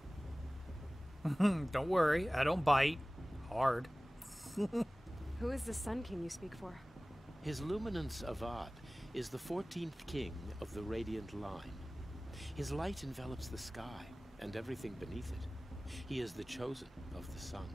don't worry, I don't bite. Hard. Who is the Sun King you speak for? His Luminance Avad is the 14th king of the Radiant Line. His light envelops the sky and everything beneath it. He is the chosen of the sun.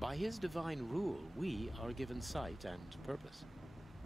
By his divine rule, we are given sight and purpose.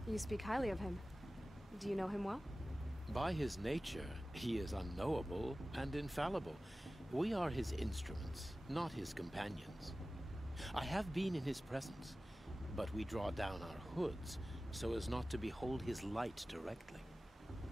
You speak highly of him. Do you know him well? By his nature, he is unknowable and infallible. We are his instruments, not his companions. I have been in his presence, but we draw down our hoods so as not to behold his light directly.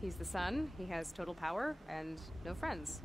He's the sun, he has total power, and no friends.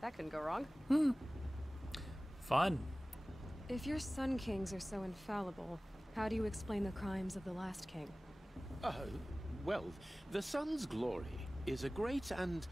That couldn't go wrong. Hmm. Fun. If your Sun Kings are so infallible, how do you explain the crimes of the last king? Uh, well, the sun's glory is a great and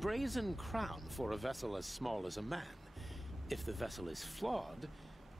brazen crown for a vessel as small as a man. If the vessel is flawed,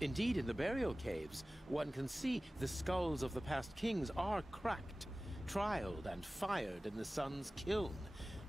indeed in the burial caves, one can see the skulls of the past kings are cracked, trialed and fired in the sun's kiln.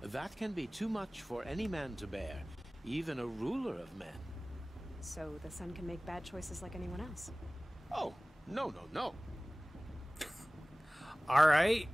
That can be too much for any man to bear, even a ruler of men. So the sun can make bad choices like anyone else? Oh, no, no, no. All right.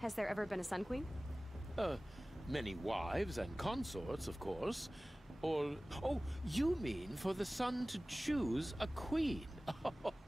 Has there ever been a Sun Queen? Uh, many wives and consorts, of course. Or, oh, you mean for the sun to choose a queen?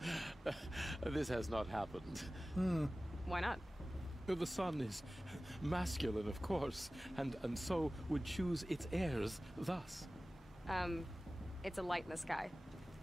this has not happened. Hmm. Why not? The sun is masculine, of course, and, and so would choose its heirs thus. Um, it's a light in the sky.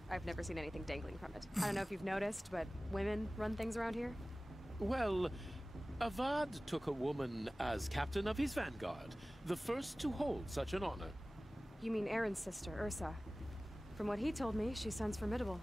I've never seen anything dangling from it. I don't know if you've noticed, but women run things around here. Well, Avad took a woman as captain of his vanguard, the first to hold such an honor. You mean Erend's sister, Ersa. From what he told me, she sounds formidable.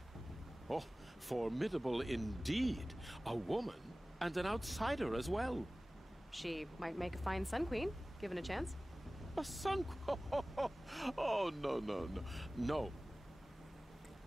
Oh, formidable indeed. A woman and an outsider as well. She might make a fine Sun Queen, given a chance. A Sun Queen? Oh, no, no, no. No.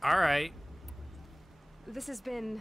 All right. This has been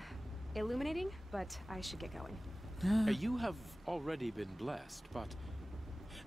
illuminating, but I should get going. You have already been blessed, but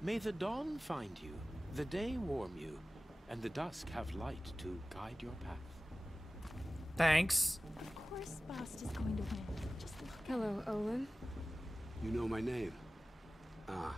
may the dawn find you, the day warm you, and the dusk have light to guide your path. Thanks. Of course Bast is going to win. Just look. Hello, Olin. You know my name? Ah,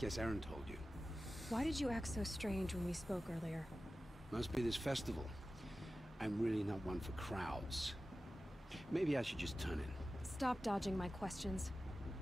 guess Erend told you. Why did you act so strange when we spoke earlier? Must be this festival. I'm really not one for crowds. Maybe I should just turn in. Stop dodging my questions.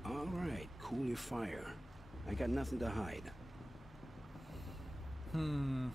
All right, cool your fire. I got nothing to hide. Hmm.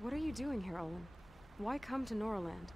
What are you doing here, Olin? Why come to Noraland?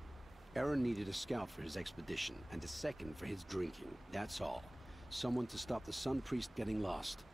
Erend needed a scout for his expedition, and a second for his drinking. That's all. Someone to stop the Sun Priest getting lost.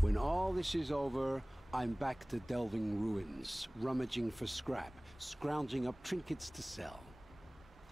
When all this is over, I'm back to delving ruins, rummaging for scrap, scrounging up trinkets to sell.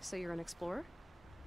So you're an explorer?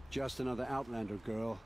Just another Outlander girl.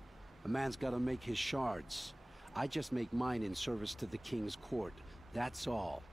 A man's gotta make his shards. I just make mine in service to the King's court. That's all.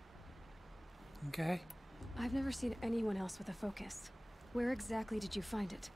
Okay. I've never seen anyone else with a focus. Where exactly did you find it?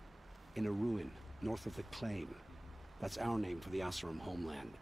In a ruin, north of the Claim. That's our name for the Oseram homeland.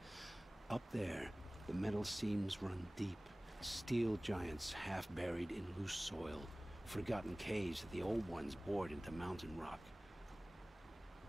Up there, the metal seams run deep. Steel giants half buried in loose soil. Forgotten caves that the old ones bored into mountain rock.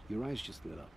Your eyes just lit up.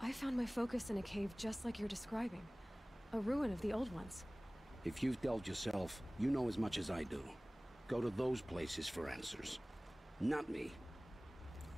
I found my focus in a cave just like you're describing. A ruin of the old ones. If you've delved yourself, you know as much as I do. Go to those places for answers. Not me.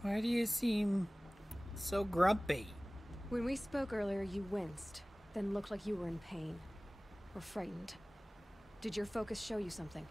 Why do you seem so grumpy? When we spoke earlier, you winced, then looked like you were in pain. Or frightened. Did your focus show you something?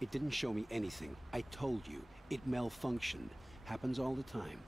It didn't show me anything. I told you. It malfunctioned. Happens all the time.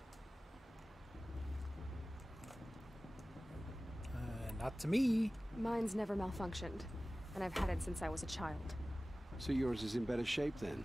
Uh, not to me. Mine's never malfunctioned, and I've had it since I was a child. So yours is in better shape then?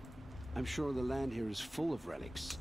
I'm sure the land here is full of relics.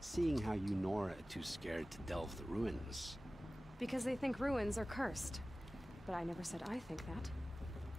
Seeing how you Nora are too scared to delve the ruins. Because they think ruins are cursed. But I never said I think that.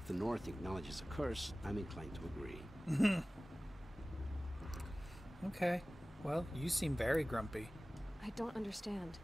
If the North acknowledges a curse, I'm inclined to agree. okay. Well, you seem very grumpy. I don't understand.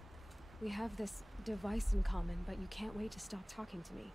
We have this device in common, but you can't wait to stop talking to me.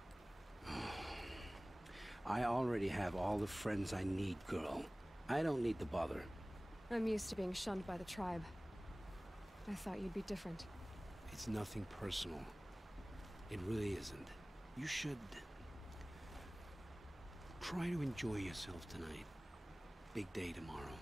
I already have all the friends I need, girl. I don't need the bother. I'm used to being shunned by the tribe. I thought you'd be different. It's nothing personal. It really isn't. You should... Try to enjoy yourself tonight. Big day tomorrow.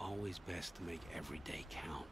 Always best to make every day count.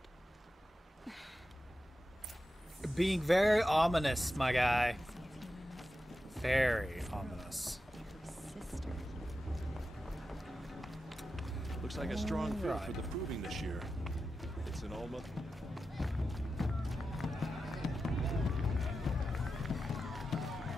Being very ominous, my guy. Very ominous. Looks like a strong field Alright. for the proving this year. It's an Olma.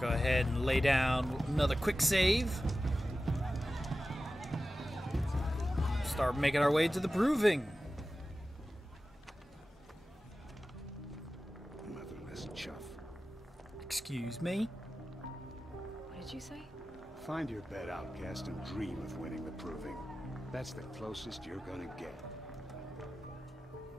Go ahead and lay down another quick save. Start making our way to the proving. Excuse me? What did you say? Find your bed, outcast, and dream of winning the proving. That's the closest you're gonna get.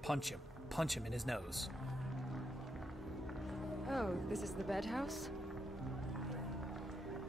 Punch him. Punch him in his nose. Oh, this is the bed house?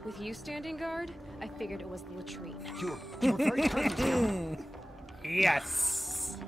With you standing guard, I figured it was the latrine. You're, you're very kind, Yes!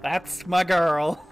That's my girl.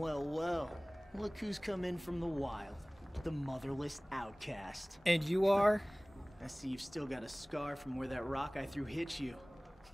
Well, well. Look who's come in from the wild. The motherless outcast. And you are? I see you've still got a scar from where that rock I threw hit you.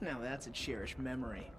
Now that's a cherished memory.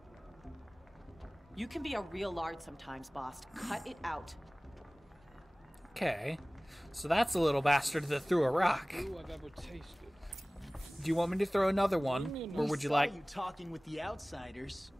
You can be a real lard sometimes, Bast. Cut it out. Okay. So that's a little bastard that threw a rock. I've ever tasted. Do you want me to throw another one? Or would you saw like. you talking with the outsiders?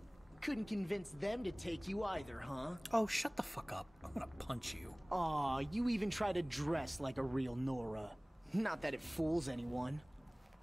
Couldn't convince them to take you either, huh? Oh, shut the fuck up. I'm gonna punch you. Aw, you even try to dress like a real Nora. Not that it fools anyone.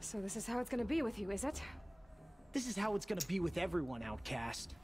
So this is how it's gonna be with you, is it? This is how it's gonna be with everyone, Outcast.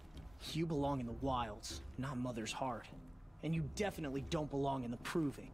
You belong in the wilds, not Mother's Heart. And you definitely don't belong in the Proving.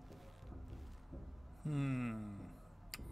Hmm.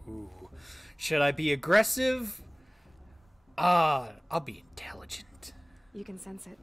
Ooh. Should I be aggressive? Ah, I'll be intelligent. You can sense it.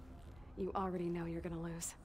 You already know you're gonna lose.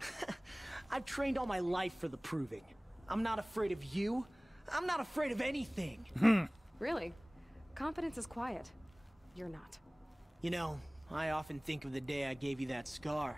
I've trained all my life for the Proving. I'm not afraid of you. I'm not afraid of anything. Hmm. Really? Confidence is quiet. You're not. You know, I often think of the day I gave you that scar.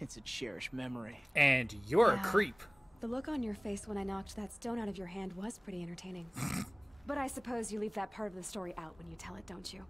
It's a cherished memory. And you're a creep. The look on your face when I knocked that stone out of your hand was pretty entertaining. but I suppose you leave that part of the story out when you tell it, don't you?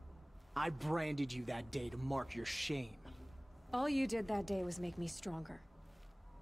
I branded you that day to mark your shame. All you did that day was make me stronger.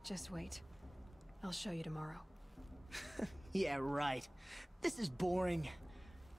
Just wait. I'll show you tomorrow. Yeah, right. This is boring.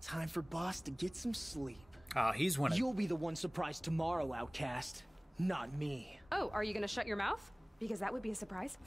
Time for Bast to get some sleep. Ah, he's one of You'll be the one surprised tomorrow, Outcast. Not me. Oh, are you gonna shut your mouth? Because that would be a surprise.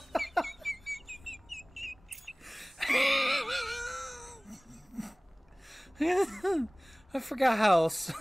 I forgot how s-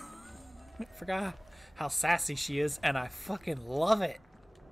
I forgot how sassy she is, and I fucking love it.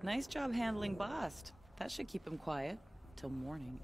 Nice job handling Bast. That should keep him quiet. Till morning,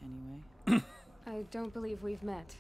anyway. I don't believe we've met.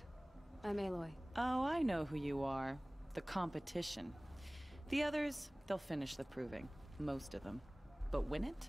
I'm Aloy. Oh, I know who you are. The competition. The others, they'll finish the proving. Most of them. But win it?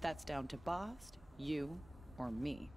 That's down to Bast, you, or me.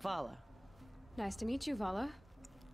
Vala. Nice to meet you, Vala.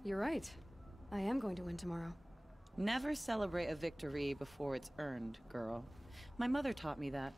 You're right. I am going to win tomorrow. Never celebrate a victory before it's earned, girl. My mother taught me that.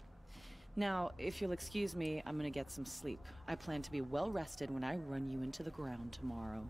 Now, if you'll excuse me, I'm gonna get some sleep. I plan to be well rested when I run you into the ground tomorrow.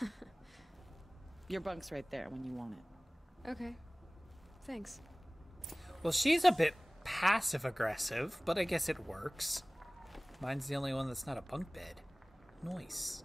Your bunk's right there when you want it. Okay. Thanks. Well, she's a bit passive aggressive, but I guess it works. Mine's the only one that's not a bunk bed. Nice.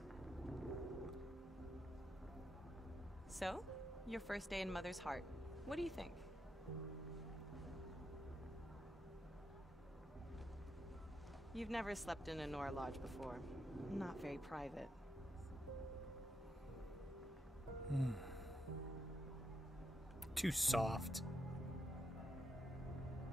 So, your first day in Mother's Heart. What do you think? You've never slept in a Nora Lodge before. Not very private. Hmm. Too soft.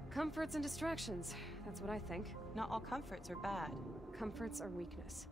Comforts and distractions. That's what I think. Not all comforts are bad. Comforts are weakness.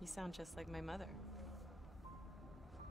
You sound just like my mother.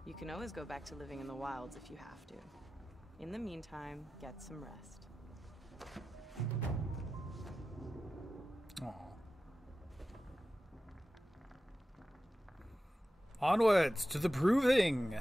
You can always go back to living in the wilds if you have to. In the meantime, get some rest. Aw. Onwards to the proving.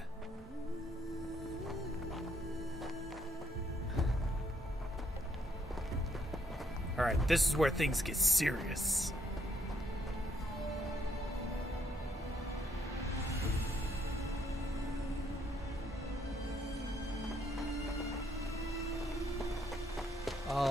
All right, this is where things get serious.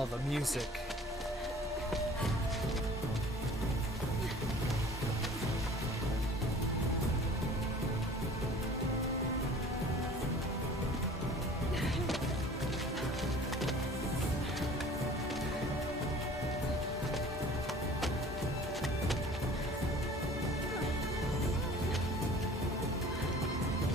Oh, the music.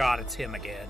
God, it's him again.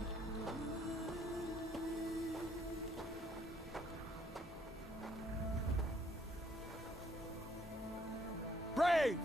Braves,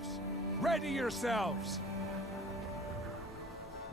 ready yourselves.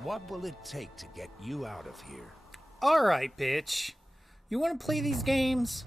What will it take to get you out of here? Alright, bitch. You wanna play these games?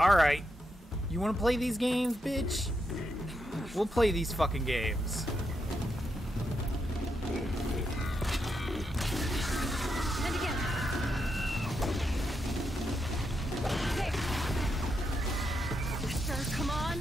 Alright. You wanna play these games, bitch? We'll play these fucking games. On.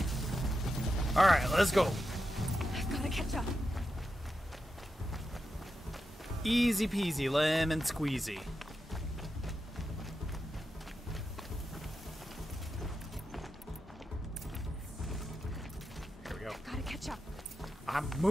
Alright, let's go. I've gotta catch up. Easy peasy, lemon squeezy.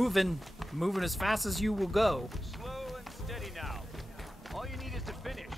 Moving. Moving as fast as you will go. Slow and steady now. All you need is to finish.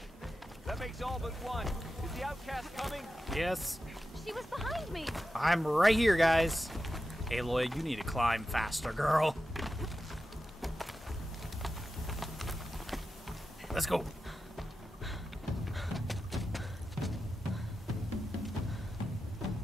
That makes all but one. Is the outcast coming? Yes. She was behind me. I'm right here, guys. Aloy, you need to climb faster, girl. Let's go.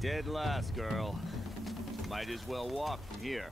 Dead last, girl. Might as well walk from here.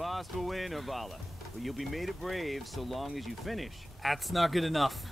Bast will win or Vala, but you'll be made a brave so long as you finish. That's not good enough.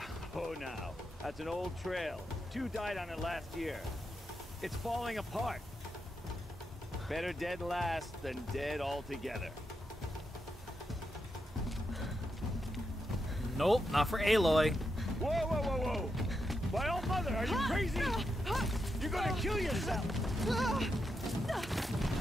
Oh, now. That's an old trail. Two died on it last year. It's falling apart. Better dead last than dead altogether. Nope, not for Aloy. Whoa, whoa, whoa, whoa! My old mother, are you crazy? You're gonna kill yourself!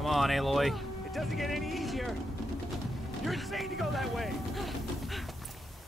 Come on, Aloy. It doesn't get any easier. You're insane to go that way.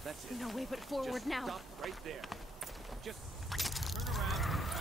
That's it. No way but forward Just now. Stop right there. Just turn around.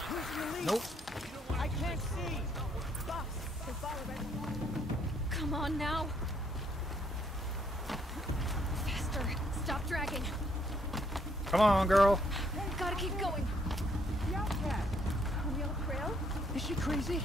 Who's Nope. I can't see. Boss, they follow right Come on now. Faster. Stop dragging. Come on, girl. Gotta keep going. The outcast. On the other trail? Is she crazy?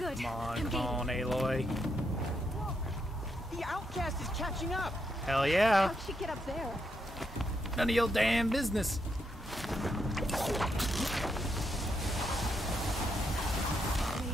Good. Come on, I'm come on, Aloy. The outcast is catching up. Hell yeah. How'd she get up there? None of your damn business. Made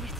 it.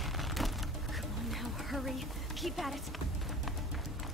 Come on now, hurry. Keep at it.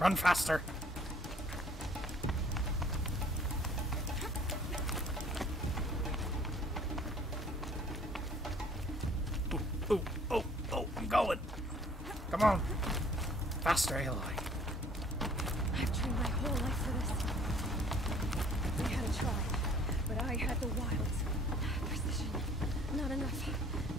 Run faster.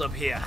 Cold up here.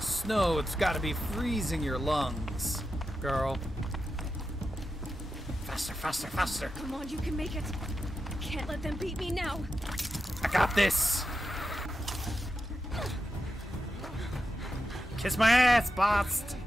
Snow, it's gotta be freezing your lungs, girl. Faster, faster, faster. Come on, you can make it. Can't let them beat me now. I got this. Kiss my ass, Bast.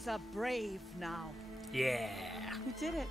She is a brave now. Yeah. We did it.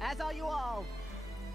As are you all.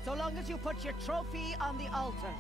So long as you put your trophy on the altar.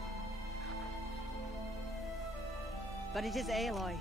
But it is Aloy.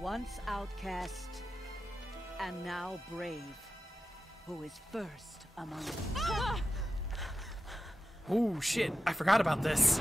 Once outcast, and now brave, who is first among us. Oh shit! I forgot about this.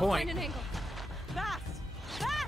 Point. Find an angle. Fast! Fast!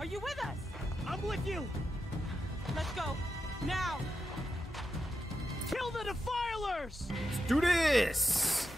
Are you with us? I'm with you. Let's go. Now! Kill the defilers! Let's do this.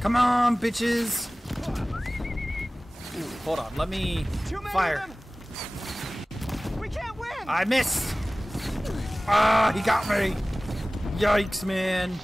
Come on, bitches. Ooh, hold on. Let me Too many fire. of them. We can't win. I missed. Ah, he got me. Yikes, man.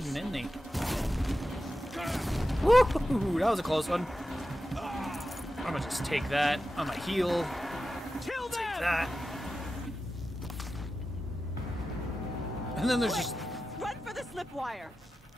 Hiding, he? Woo! That was a close one. I'm gonna just take that. I'm gonna heal. Kill Take that. And then there's just, Run for the slip wire!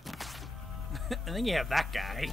and then you have that guy.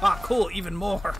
Ah, cool, even more.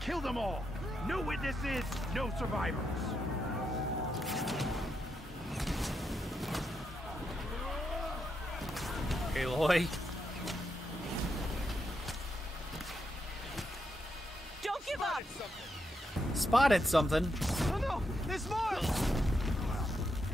Kill them all! No witnesses, no survivors! Aloy. Don't give up! Spotted something. Oh no, there's more!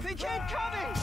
They keep coming!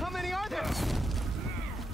How many are there?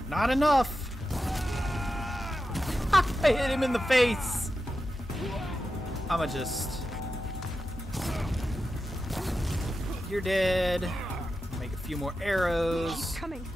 Not enough. I hit him in the face. I'ma just. You're dead. Make a few more arrows. Coming.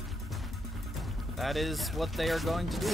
That is what they are going to do.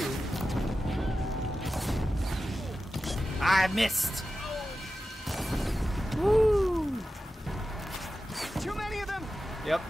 I missed. Woo! Too many of them! Yep.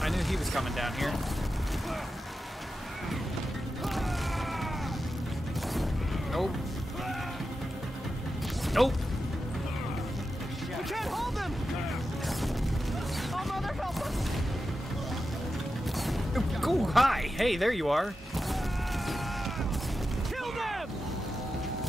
I knew he was coming down here. Hey, there you are. Kill them!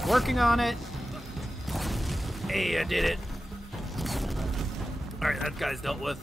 Working on it. Hey, I did it. Alright, that guy's dealt with.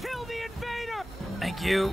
Kill the invader! Thank you.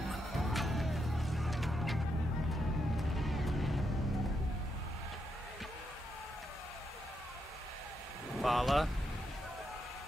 Fala.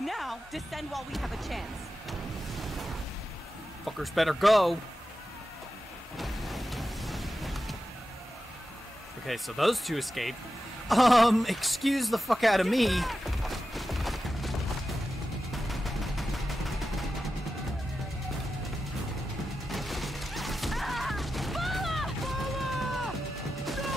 Now, descend while we have a chance. Fuckers better go. Okay, so those two escaped. Um, excuse the fuck out of me.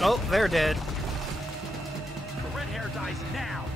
Oh, they're dead. The red hair dies now!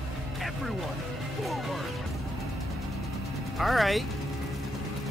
Everyone, forward! Alright.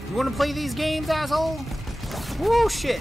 You wanna play these games, asshole? Woo, shit.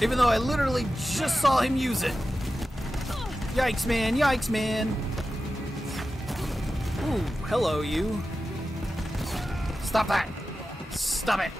Even though I literally just saw him use it. Yikes, man. Yikes, man. Ooh, hello, you. Stop that. Stop it.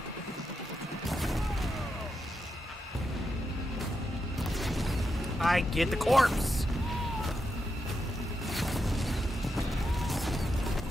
I get the corpse.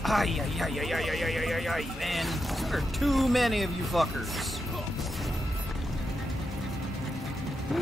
Ay, ay, ay, ay, ay, ay, ay, ay, ay, man. There are too many of you fuckers.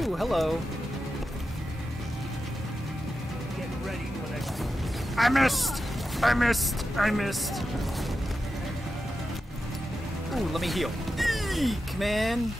Ooh, hello. Get ready for the I missed! I missed! I missed! Ooh, let me heal. Eek, man!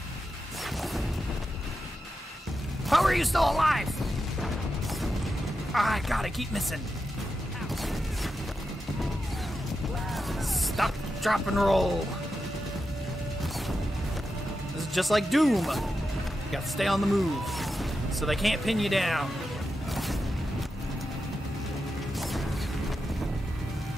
How are you still alive? I gotta keep missing. Stop, drop, and roll. This is just like Doom. You gotta stay on the move, so they can't pin you down.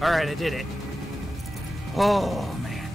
All right, I did it. Oh man.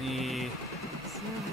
The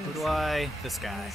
who do I? This guy.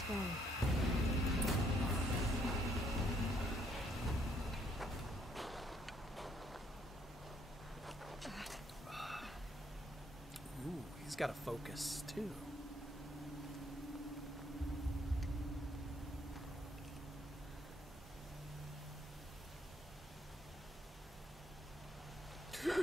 Ooh, he's got a focus too.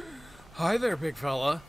Hi there, big fella.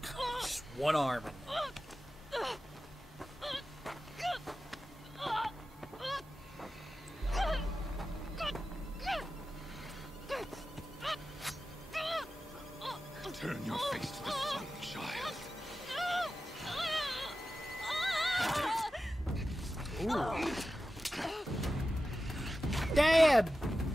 Just one arm.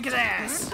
Kick his ass!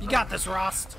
You got this, Rost.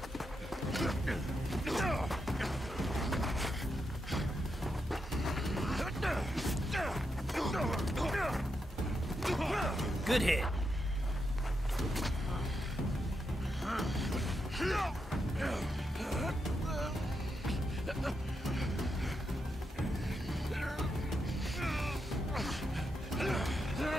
Good hit.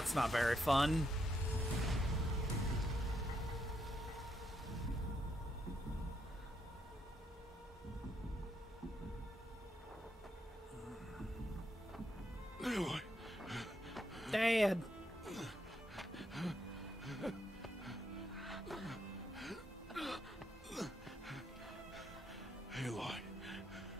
That's not very fun.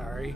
Sorry.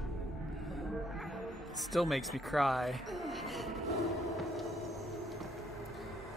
Still makes me cry.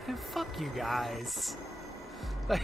And fuck you guys. Like,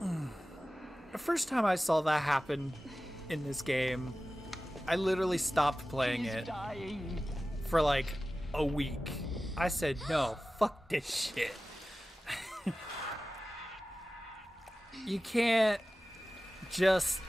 mm. the first time I saw that happen in this game, I literally stopped playing it for like a week. I said, no, fuck this shit. you can't just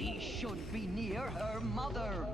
She should be near her mother.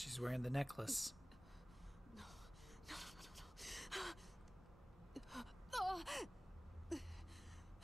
She's wearing the necklace.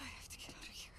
I have to get out of here.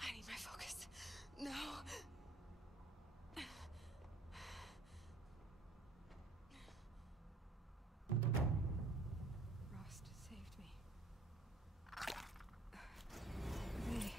I need my focus. No. Rost saved me. They.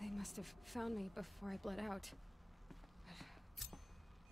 They must have found me before I bled out.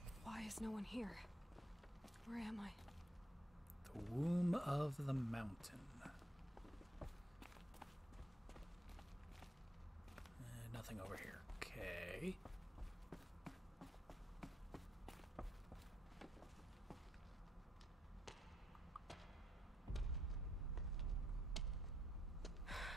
But why is no one here? Where am I? The womb of the mountain. Uh, nothing over here. Okay.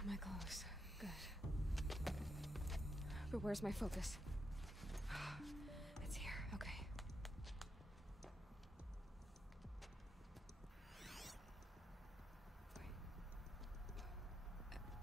My clothes. Good. But where's my focus? It's here. Okay. Wait.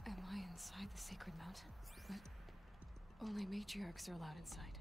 Am I inside the sacred mountain? But only matriarchs are allowed inside.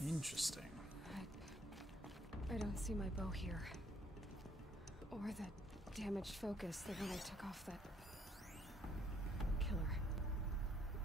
Interesting. I don't see my bow here. Or that damaged focus that when I took off that killer.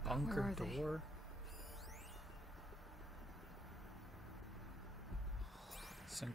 Bunker Where are they? door. Some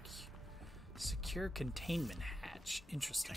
secure containment hatch. Interesting.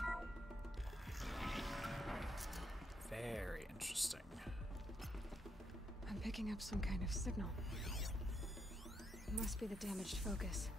Very interesting. I'm picking up some kind of signal. It must be the damaged focus.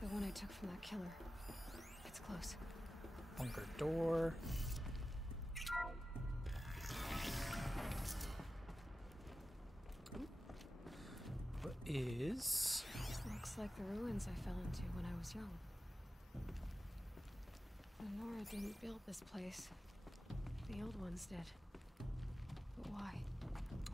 The one I took from that killer. It's close. Bunker door. Is? Looks like the ruins I fell into when I was young. The Nora didn't build this place. The old ones did. But why?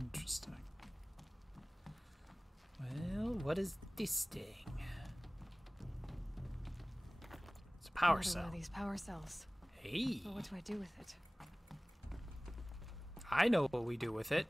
Interesting. Well, what is this thing? It's a power cell. These power cells. Hey. But what do I do with it? I know what we do with it.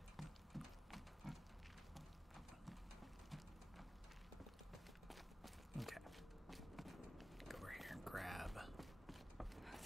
Okay. Go over here and grab.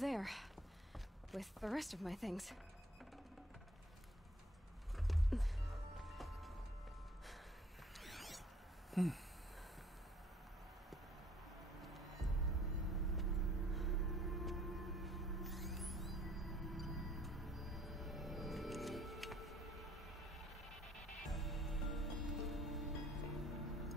There. With the rest of my things.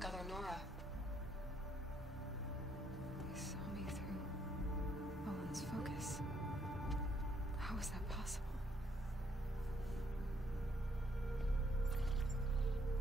Like other Nora? They saw me through Olin's focus. How is that possible?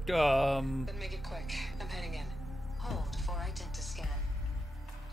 Um. Then make it quick. I'm heading in. Hold for identiscan.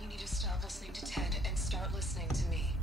You need to stop listening to Ted and start listening to me.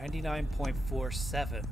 99.47.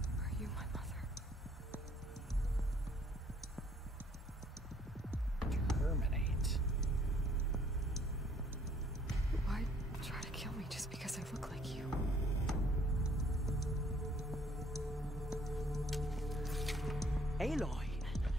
Aloy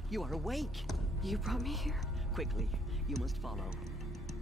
you are awake You brought me here? Quickly, you must follow.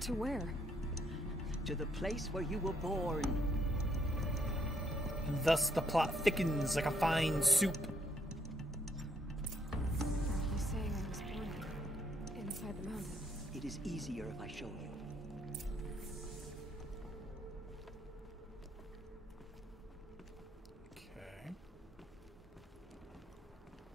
To where? To the place where you were born. Thus the plot thickens like a fine soup.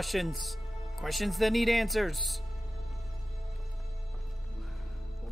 Questions. Questions that need answers.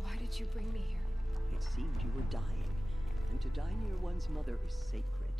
Why did you bring me here? It seemed you were dying, and to die near one's mother is sacred.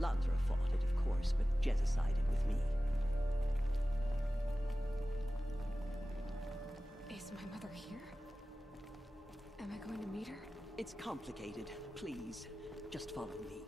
Lansra fought it, of course, but Jezza sided with me. Is my mother here? Am I going to meet her? It's complicated. Please, just follow me.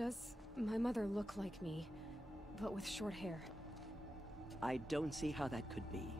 Does my mother look like me, but with short hair? I don't see how that could be.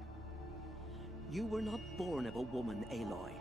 You were not born of a woman, Aloy.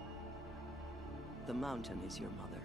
The mountain is your mother.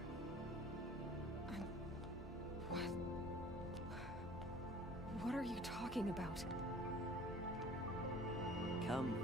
What? What are you talking about? Come.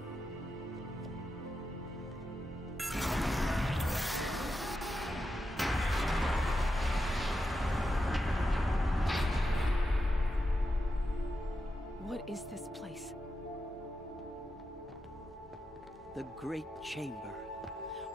The Great Chamber,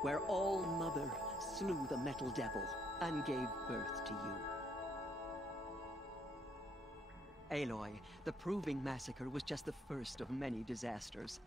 where All Mother slew the Metal Devil and gave birth to you. Aloy, the Proving Massacre was just the first of many disasters.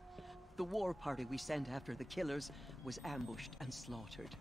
The war party we sent after the killers was ambushed and slaughtered.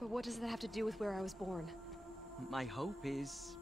But what does that have to do with where I was born? My hope is...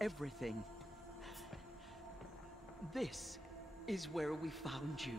everything. This is where we found you.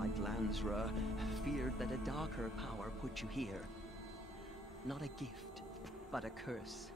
like Lansra, feared that a darker power put you here. Not a gift, but a curse.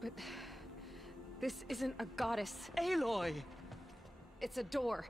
But... This isn't a goddess. Aloy! It's a door.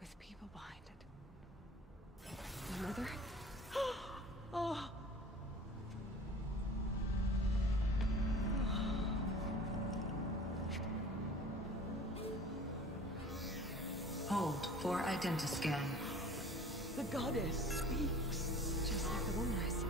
With people behind it. My identiscan. The goddess speaks. Just like the woman I saw.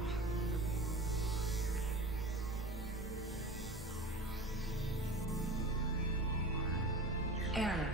Error.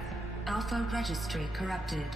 Alpha registry corrupted.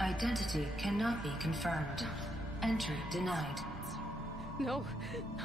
Identity cannot be confirmed. Entry denied. No, no.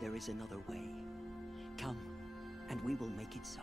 There is another way. Come, and we will make it so.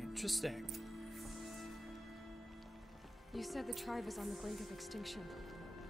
Interesting. You said the tribe is on the brink of extinction.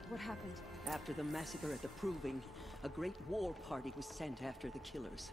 What happened? After the massacre at the Proving, a great war party was sent after the killers.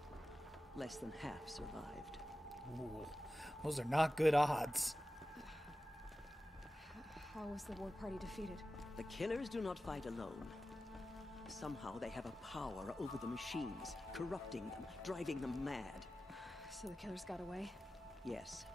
Less than half survived. Ooh, those are not good odds. How was the war party defeated? The killers do not fight alone. Somehow they have a power over the machines, corrupting them, driving them mad. So the killers got away? Yes.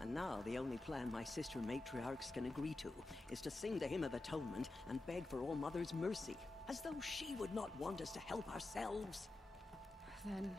And now the only plan my sister matriarchs can agree to is to sing the Hymn of Atonement and beg for All Mother's mercy, as though she would not want us to help ourselves. Then,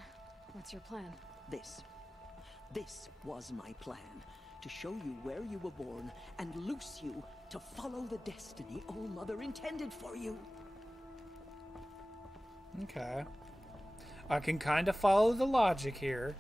what's your plan? This. This was my plan. To show you where you were born and loose you to follow the destiny All Mother intended for you. Okay. I can kind of follow the logic here.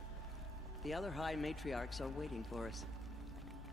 The other High Matriarchs are waiting for us.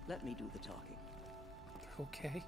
Let me do the talking. Okay.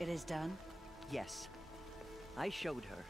It is done? Yes. I showed her.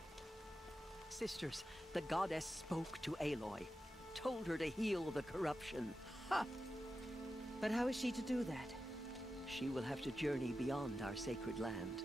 Sisters, the goddess spoke to Aloy. Told her to heal the corruption. Ha! But how is she to do that? She will have to journey beyond our sacred land.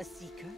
A seeker?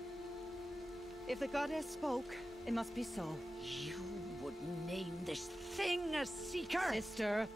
If the goddess spoke, it must be so. You would name this thing a seeker? Sister!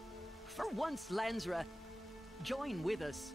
For once, Lansra, join with us.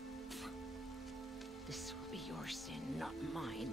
This will be your sin, not mine.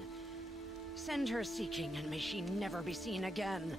Send her seeking, and may she never be seen again.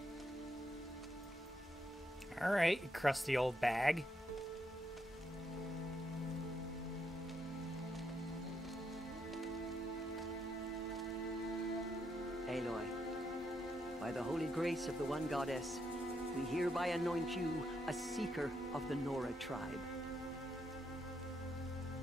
Alright, crusty old bag. Grace of the one goddess, we hereby anoint you a seeker of the Nora tribe.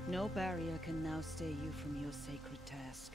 No barrier can now stay you from your sacred task.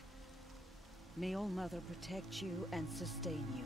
May All Mother protect you and sustain you.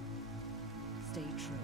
Stay true.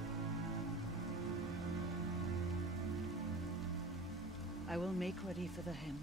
I will make ready for the hymn.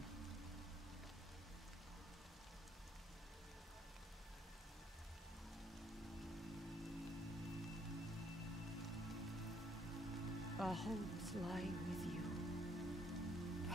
Our homes lie with you.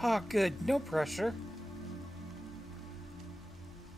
Oh, good. No pressure.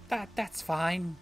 That that's fine.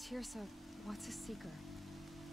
Teersa, what's a seeker?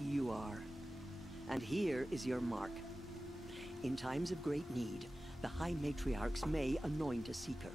You are. And here is your mark. In times of great need, the High Matriarchs may anoint a seeker.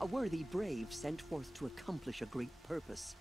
A worthy brave sent forth to accomplish a great purpose.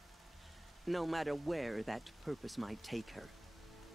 No matter where that purpose might take her.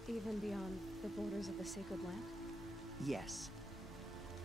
Even beyond the borders of the sacred land? Yes.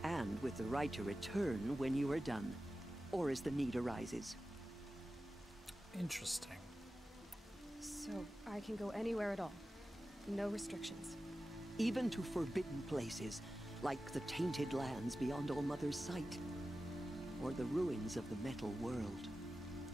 And with the right to return when you are done, or as the need arises. Interesting. So I can go anywhere at all. No restrictions. Even to forbidden places, like the tainted lands beyond All Mother's sight. Or the ruins of the metal world.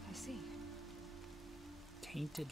I see. Tainted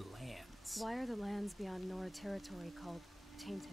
lands. Why are the lands beyond Nora territory called tainted?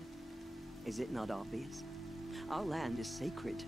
Is it not obvious? Our land is sacred.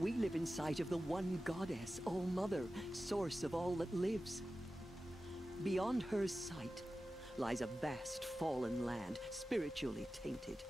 We live in sight of the one goddess, All Mother, source of all that lives. Beyond her sight lies a vast fallen land, spiritually tainted.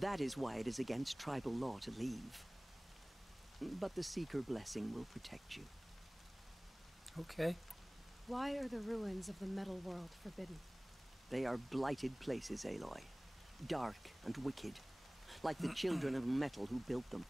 That is why it is against tribal law to leave. But the Seeker blessing will protect you. Okay. Why are the ruins of the metal world forbidden? They are blighted places, Aloy. Dark and wicked. Like the children of metal who built them.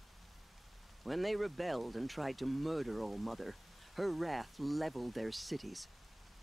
When they rebelled and tried to murder All Mother, her wrath leveled their cities,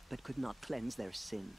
but could not cleanse their sin.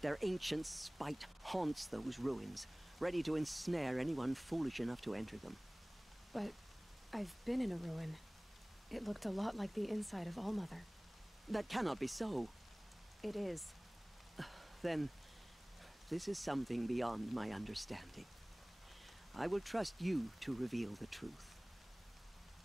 Their ancient spite haunts those ruins, ready to ensnare anyone foolish enough to enter them. But I've been in a ruin. It looked a lot like the inside of All Mother. That cannot be so. It is. Then, this is something beyond my understanding. I will trust you to reveal the truth.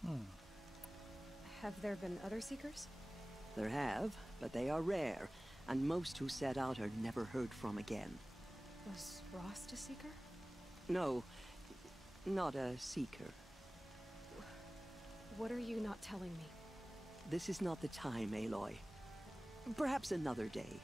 Hmm. Have there been other Seekers? There have, but they are rare, and most who set out are never heard from again. Was Rost a Seeker? No, not a seeker. What are you not telling me? This is not the time, Aloy. Perhaps another day.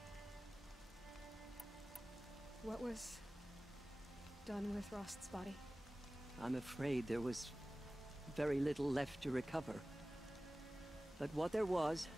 What was done with Rost's body? I'm afraid there was very little left to recover. But what there was,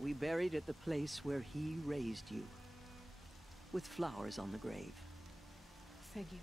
we buried at the place where he raised you. With flowers on the grave. Thank you.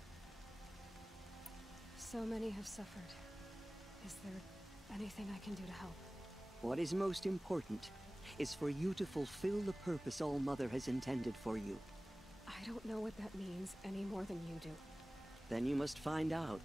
So many have suffered. Is there anything I can do to help? What is most important is for you to fulfill the purpose All Mother has intended for you. I don't know what that means any more than you do. Then you must find out.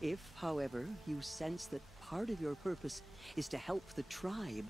If, however, you sense that part of your purpose is to help the tribe,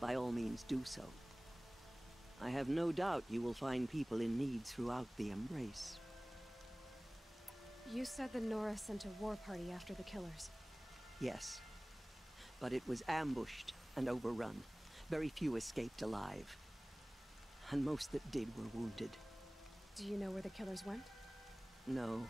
by all means do so. I have no doubt you will find people in need throughout the Embrace. You said the Nora sent a war party after the killers. Yes. But it was ambushed and overrun. Very few escaped alive. And most that did were wounded. Do you know where the killers went? No.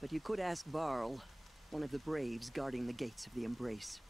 But you could ask Varl, one of the Braves guarding the gates of the Embrace.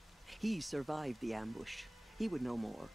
He survived the ambush. He would know more.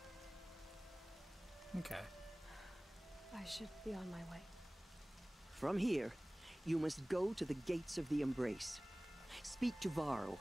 Okay. I should be on my way. From here, you must go to the gates of the Embrace. Speak to Varl,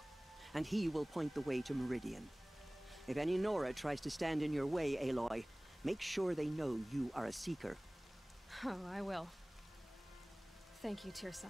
and he will point the way to Meridian. If any Nora tries to stand in your way, Aloy, make sure they know you are a Seeker. Oh, I will. Thank you, Teersa,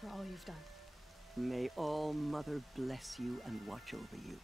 for all you've done. May All Mother bless you and watch over you.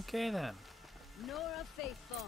Okay then. Nora faithful,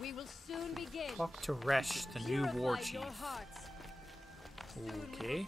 we will soon begin. Talk to Resh, the new war Purify chief. your hearts. Okay.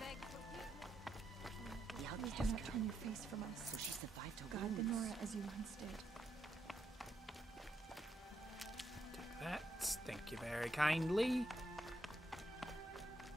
We cannot turn your face from us. So she survived her Guard the Nora as you once did. That. Thank you very kindly.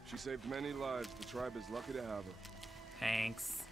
She saved many lives. The tribe is lucky to have her. Thanks.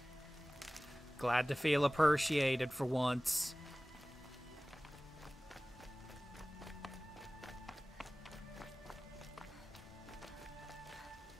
Glad to feel appreciated for once.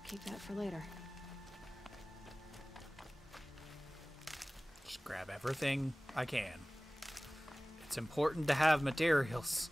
Keep that for later. Just grab everything I can. It's important to have materials.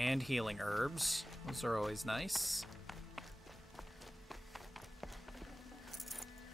And healing herbs. Those are always nice.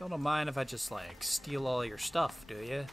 You don't mind if I just, like, steal all your stuff, do you?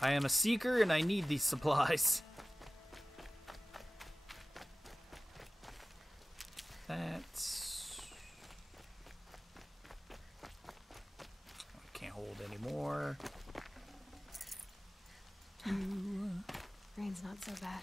I am a seeker and I need these supplies. That's... I can't hold anymore. Rain's not so bad.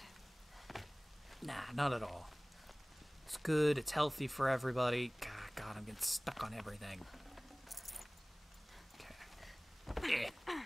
Nah, not at all. It's good, it's healthy for everybody. God, God I'm getting stuck on everything. Okay. Eh.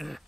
Ugh.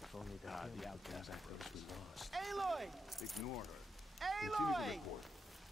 If only God, the outcast approach we lost. Aloy! Ignore her. Aloy!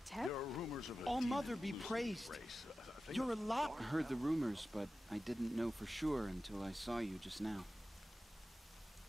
Teb? There are rumors of a All Mother be praised. race. A thing You're of alive. I heard heard the rumors, but I didn't know for sure until I saw you just now.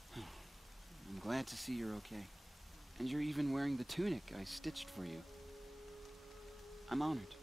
I'm glad to see you're okay. And you're even wearing the tunic I stitched for you. I'm honored.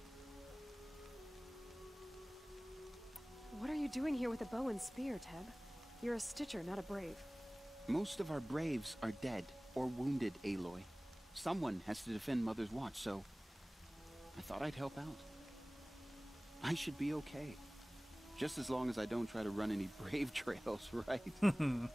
What are you doing here with a bow and spear, Teb? You're a Stitcher, not a Brave. Most of our braves are dead or wounded, Aloy. Someone has to defend Mother's Watch, so I thought I'd help out. I should be okay. Just as long as I don't try to run any brave trails, right?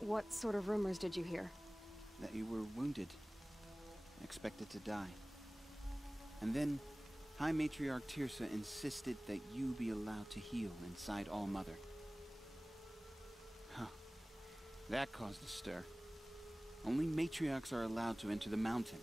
What sort of rumors did you hear? that you were wounded, expected to die. And then High Matriarch Teersa insisted that you be allowed to heal inside All Mother. Huh. That caused a stir. Only matriarchs are allowed to enter the mountain.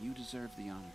You deserve the honor.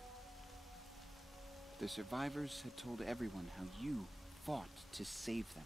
The survivors had told everyone how you fought to save them.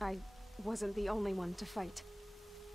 I wasn't the only one to fight.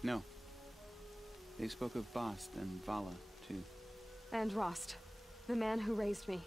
No. They spoke of Bast and Vala, too. And Rost, the man who raised me.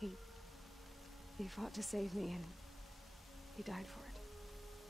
He... He fought to save me, and he died for it.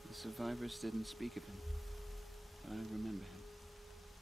The survivors didn't speak of him, but I remember him.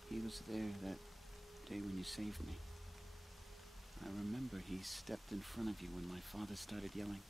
He was there that day when you saved me. I remember he stepped in front of you when my father started yelling.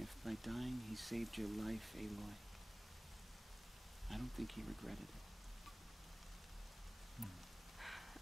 If by dying he saved your life, Aloy, I don't think he regretted it.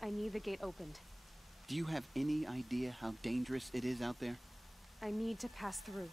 I need the gate opened. Do you have any idea how dangerous it is out there? I need to pass through.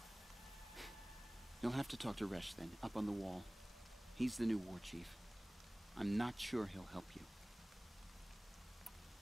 You'll have to talk to Resh then, up on the wall. He's the new war chief. I'm not sure he'll help you.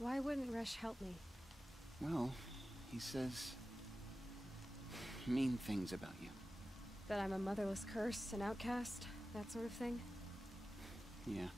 Why wouldn't Resh help me? Well, he says mean things about you. That I'm a motherless curse, an outcast, that sort of thing? Yeah.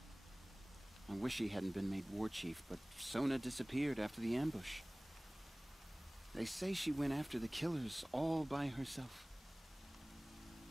I wish he hadn't been made war chief, but Sona disappeared after the ambush. They say she went after the killers all by herself.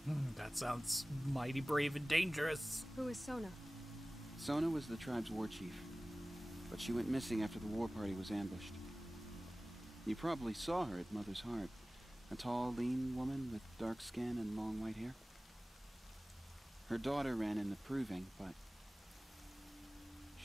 Hmm, that sounds mighty brave and dangerous. Who is Sona? Sona was the tribe's war chief, but she went missing after the war party was ambushed. You probably saw her at Mother's Heart. A tall, lean woman with dark skin and long white hair. Her daughter ran in the proving, but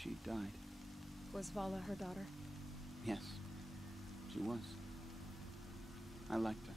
she died. Was Vala her daughter? Yes, she was. I liked her.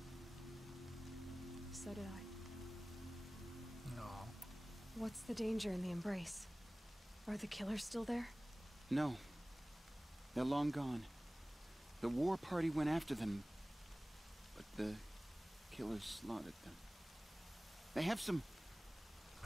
So did I. No. What's the danger in the embrace? Are the killers still there? No. They're long gone. The war party went after them, but the killers slaughtered them. They have some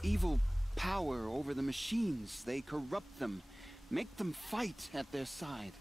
evil power over the machines. They corrupt them, make them fight at their side.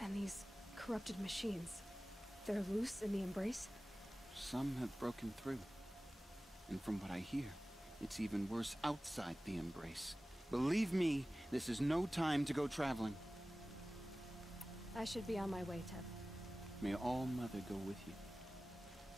And these corrupted machines, they're loose in the embrace? Some have broken through. And from what I hear, it's even worse outside the embrace. Believe me, this is no time to go traveling. I should be on my way, Teb. May All Mother go with you.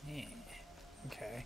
Yeah. Okay.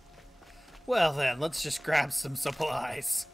Well then, let's just grab some supplies.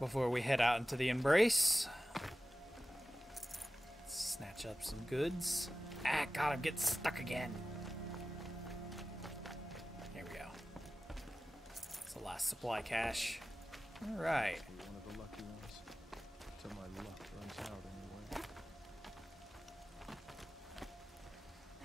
Before we head out into the embrace. Snatch up some goods. Ah, God, I'm getting stuck again. Here we go. It's the last supply cache. Alright. One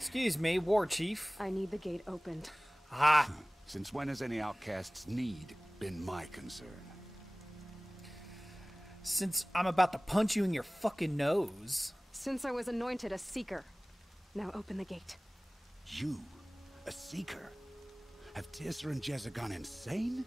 Excuse me, War Chief. I need the gate opened. Ah. Since when has any outcast's need been my concern? Since I'm about to punch you in your fucking nose. Since I was anointed a seeker. Now open the gate. You? A seeker? Have Teersa and Jezza gone insane?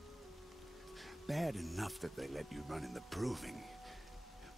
Bad enough that they let you run in the proving.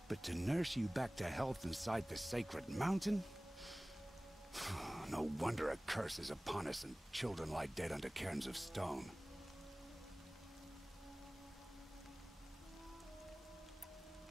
But to nurse you back to health inside the sacred mountain? No wonder a curse is upon us and children lie dead under cairns of stone.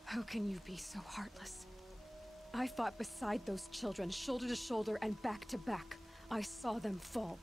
How can you be so heartless? I fought beside those children, shoulder to shoulder and back to back. I saw them fall.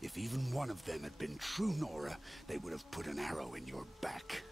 If even one of them had been true Nora, they would have put an arrow in your back.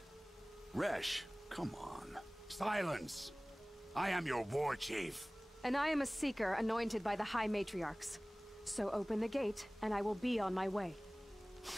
Resh, come on. Silence! I am your war chief. And I am a seeker anointed by the High Matriarchs. So open the gate, and I will be on my way.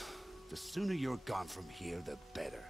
The sooner you're gone from here, the better.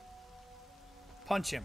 Punch him.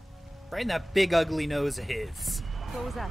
Right in that big ugly nose of his. What was that?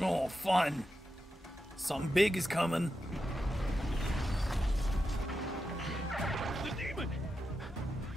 Oh, fun. Something big is coming. The demon!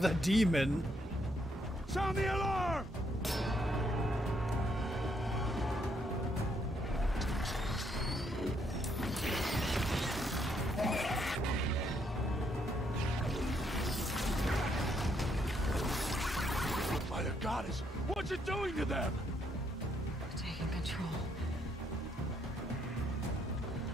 The demon? Sound the alarm!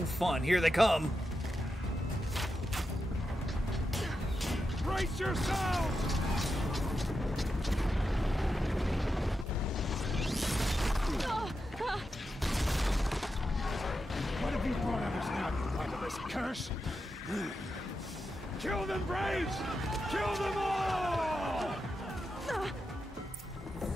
Oh, fun. Here they come. Brace yourselves!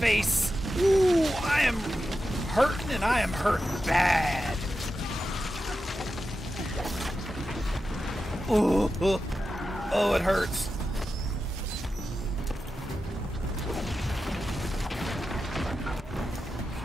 Face. Ooh, I am hurting and I am hurting bad. Ooh, ooh. oh, it hurts.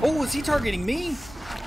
Oh, is he targeting me?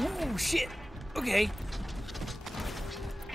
Oh, shit. Okay.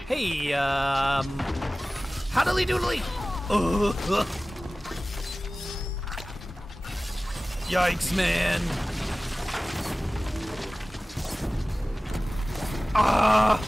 Hey, um... Howdly doodly! Yikes, man! Ah!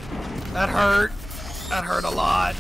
That hurt. That hurt a lot.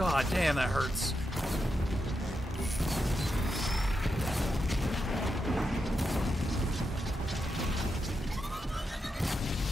God damn, that hurts.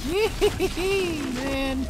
Man.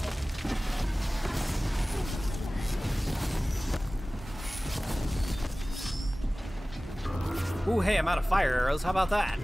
Ooh, hey, I'm out of fire arrows. How about that?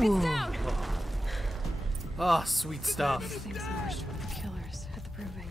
It's down! Oh, sweet stuff. Killers at the proving.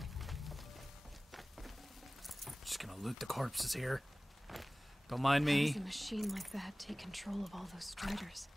Just gonna loot the corpses here. Don't mind How me. does a machine like that take control of all those striders?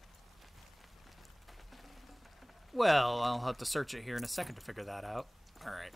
Well, I'll have to search it here in a second to figure that out. Alright.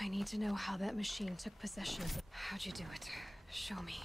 I need to know how that machine took possession of it. How'd you do it? Show me.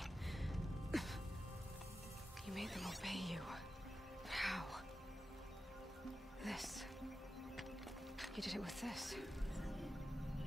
You made them obey you. How? This. You did it with this.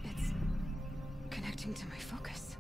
It's connecting to my focus.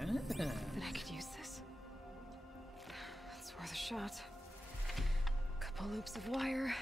Then I could use this. It's worth a shot. A Couple loops of wire.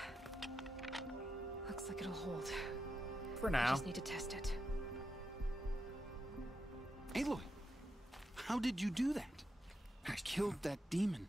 Looks like it'll hold. For now. I now. just need to test it. Aloy, how did you do that? I killed that demon.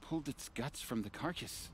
Pulled its guts from the carcass.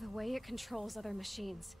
The way it controls other machines.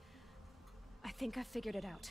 I think I figured it out.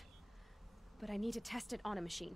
But I need to test it on a machine.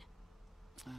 Uh,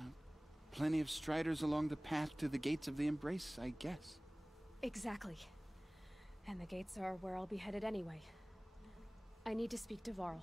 plenty of striders along the path to the gates of the Embrace, I guess. Exactly. And the gates are where I'll be headed anyway. I need to speak to Varl.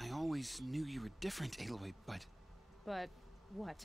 I always knew you were different, Aloy, but But what?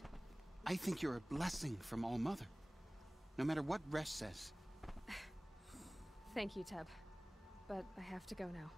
I think you're a blessing from All Mother. No matter what Resh says, Thank you, Teb. But I have to go now.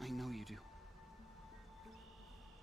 I know you do.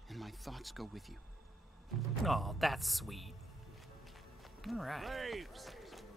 And my thoughts go with you. Oh, that's sweet. Alright. Braves!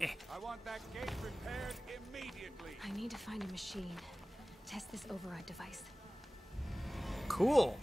Eh. I want that gate repaired immediately. I need to find a machine. Test this override device. Cool.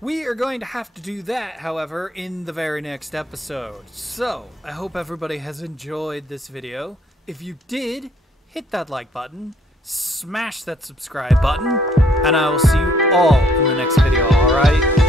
We are going to have to do that, however, in the very next episode. So, I hope everybody has enjoyed this video. If you did, hit that like button, smash that subscribe button, and I will see you all in the next video, alright?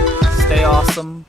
Stay awesome,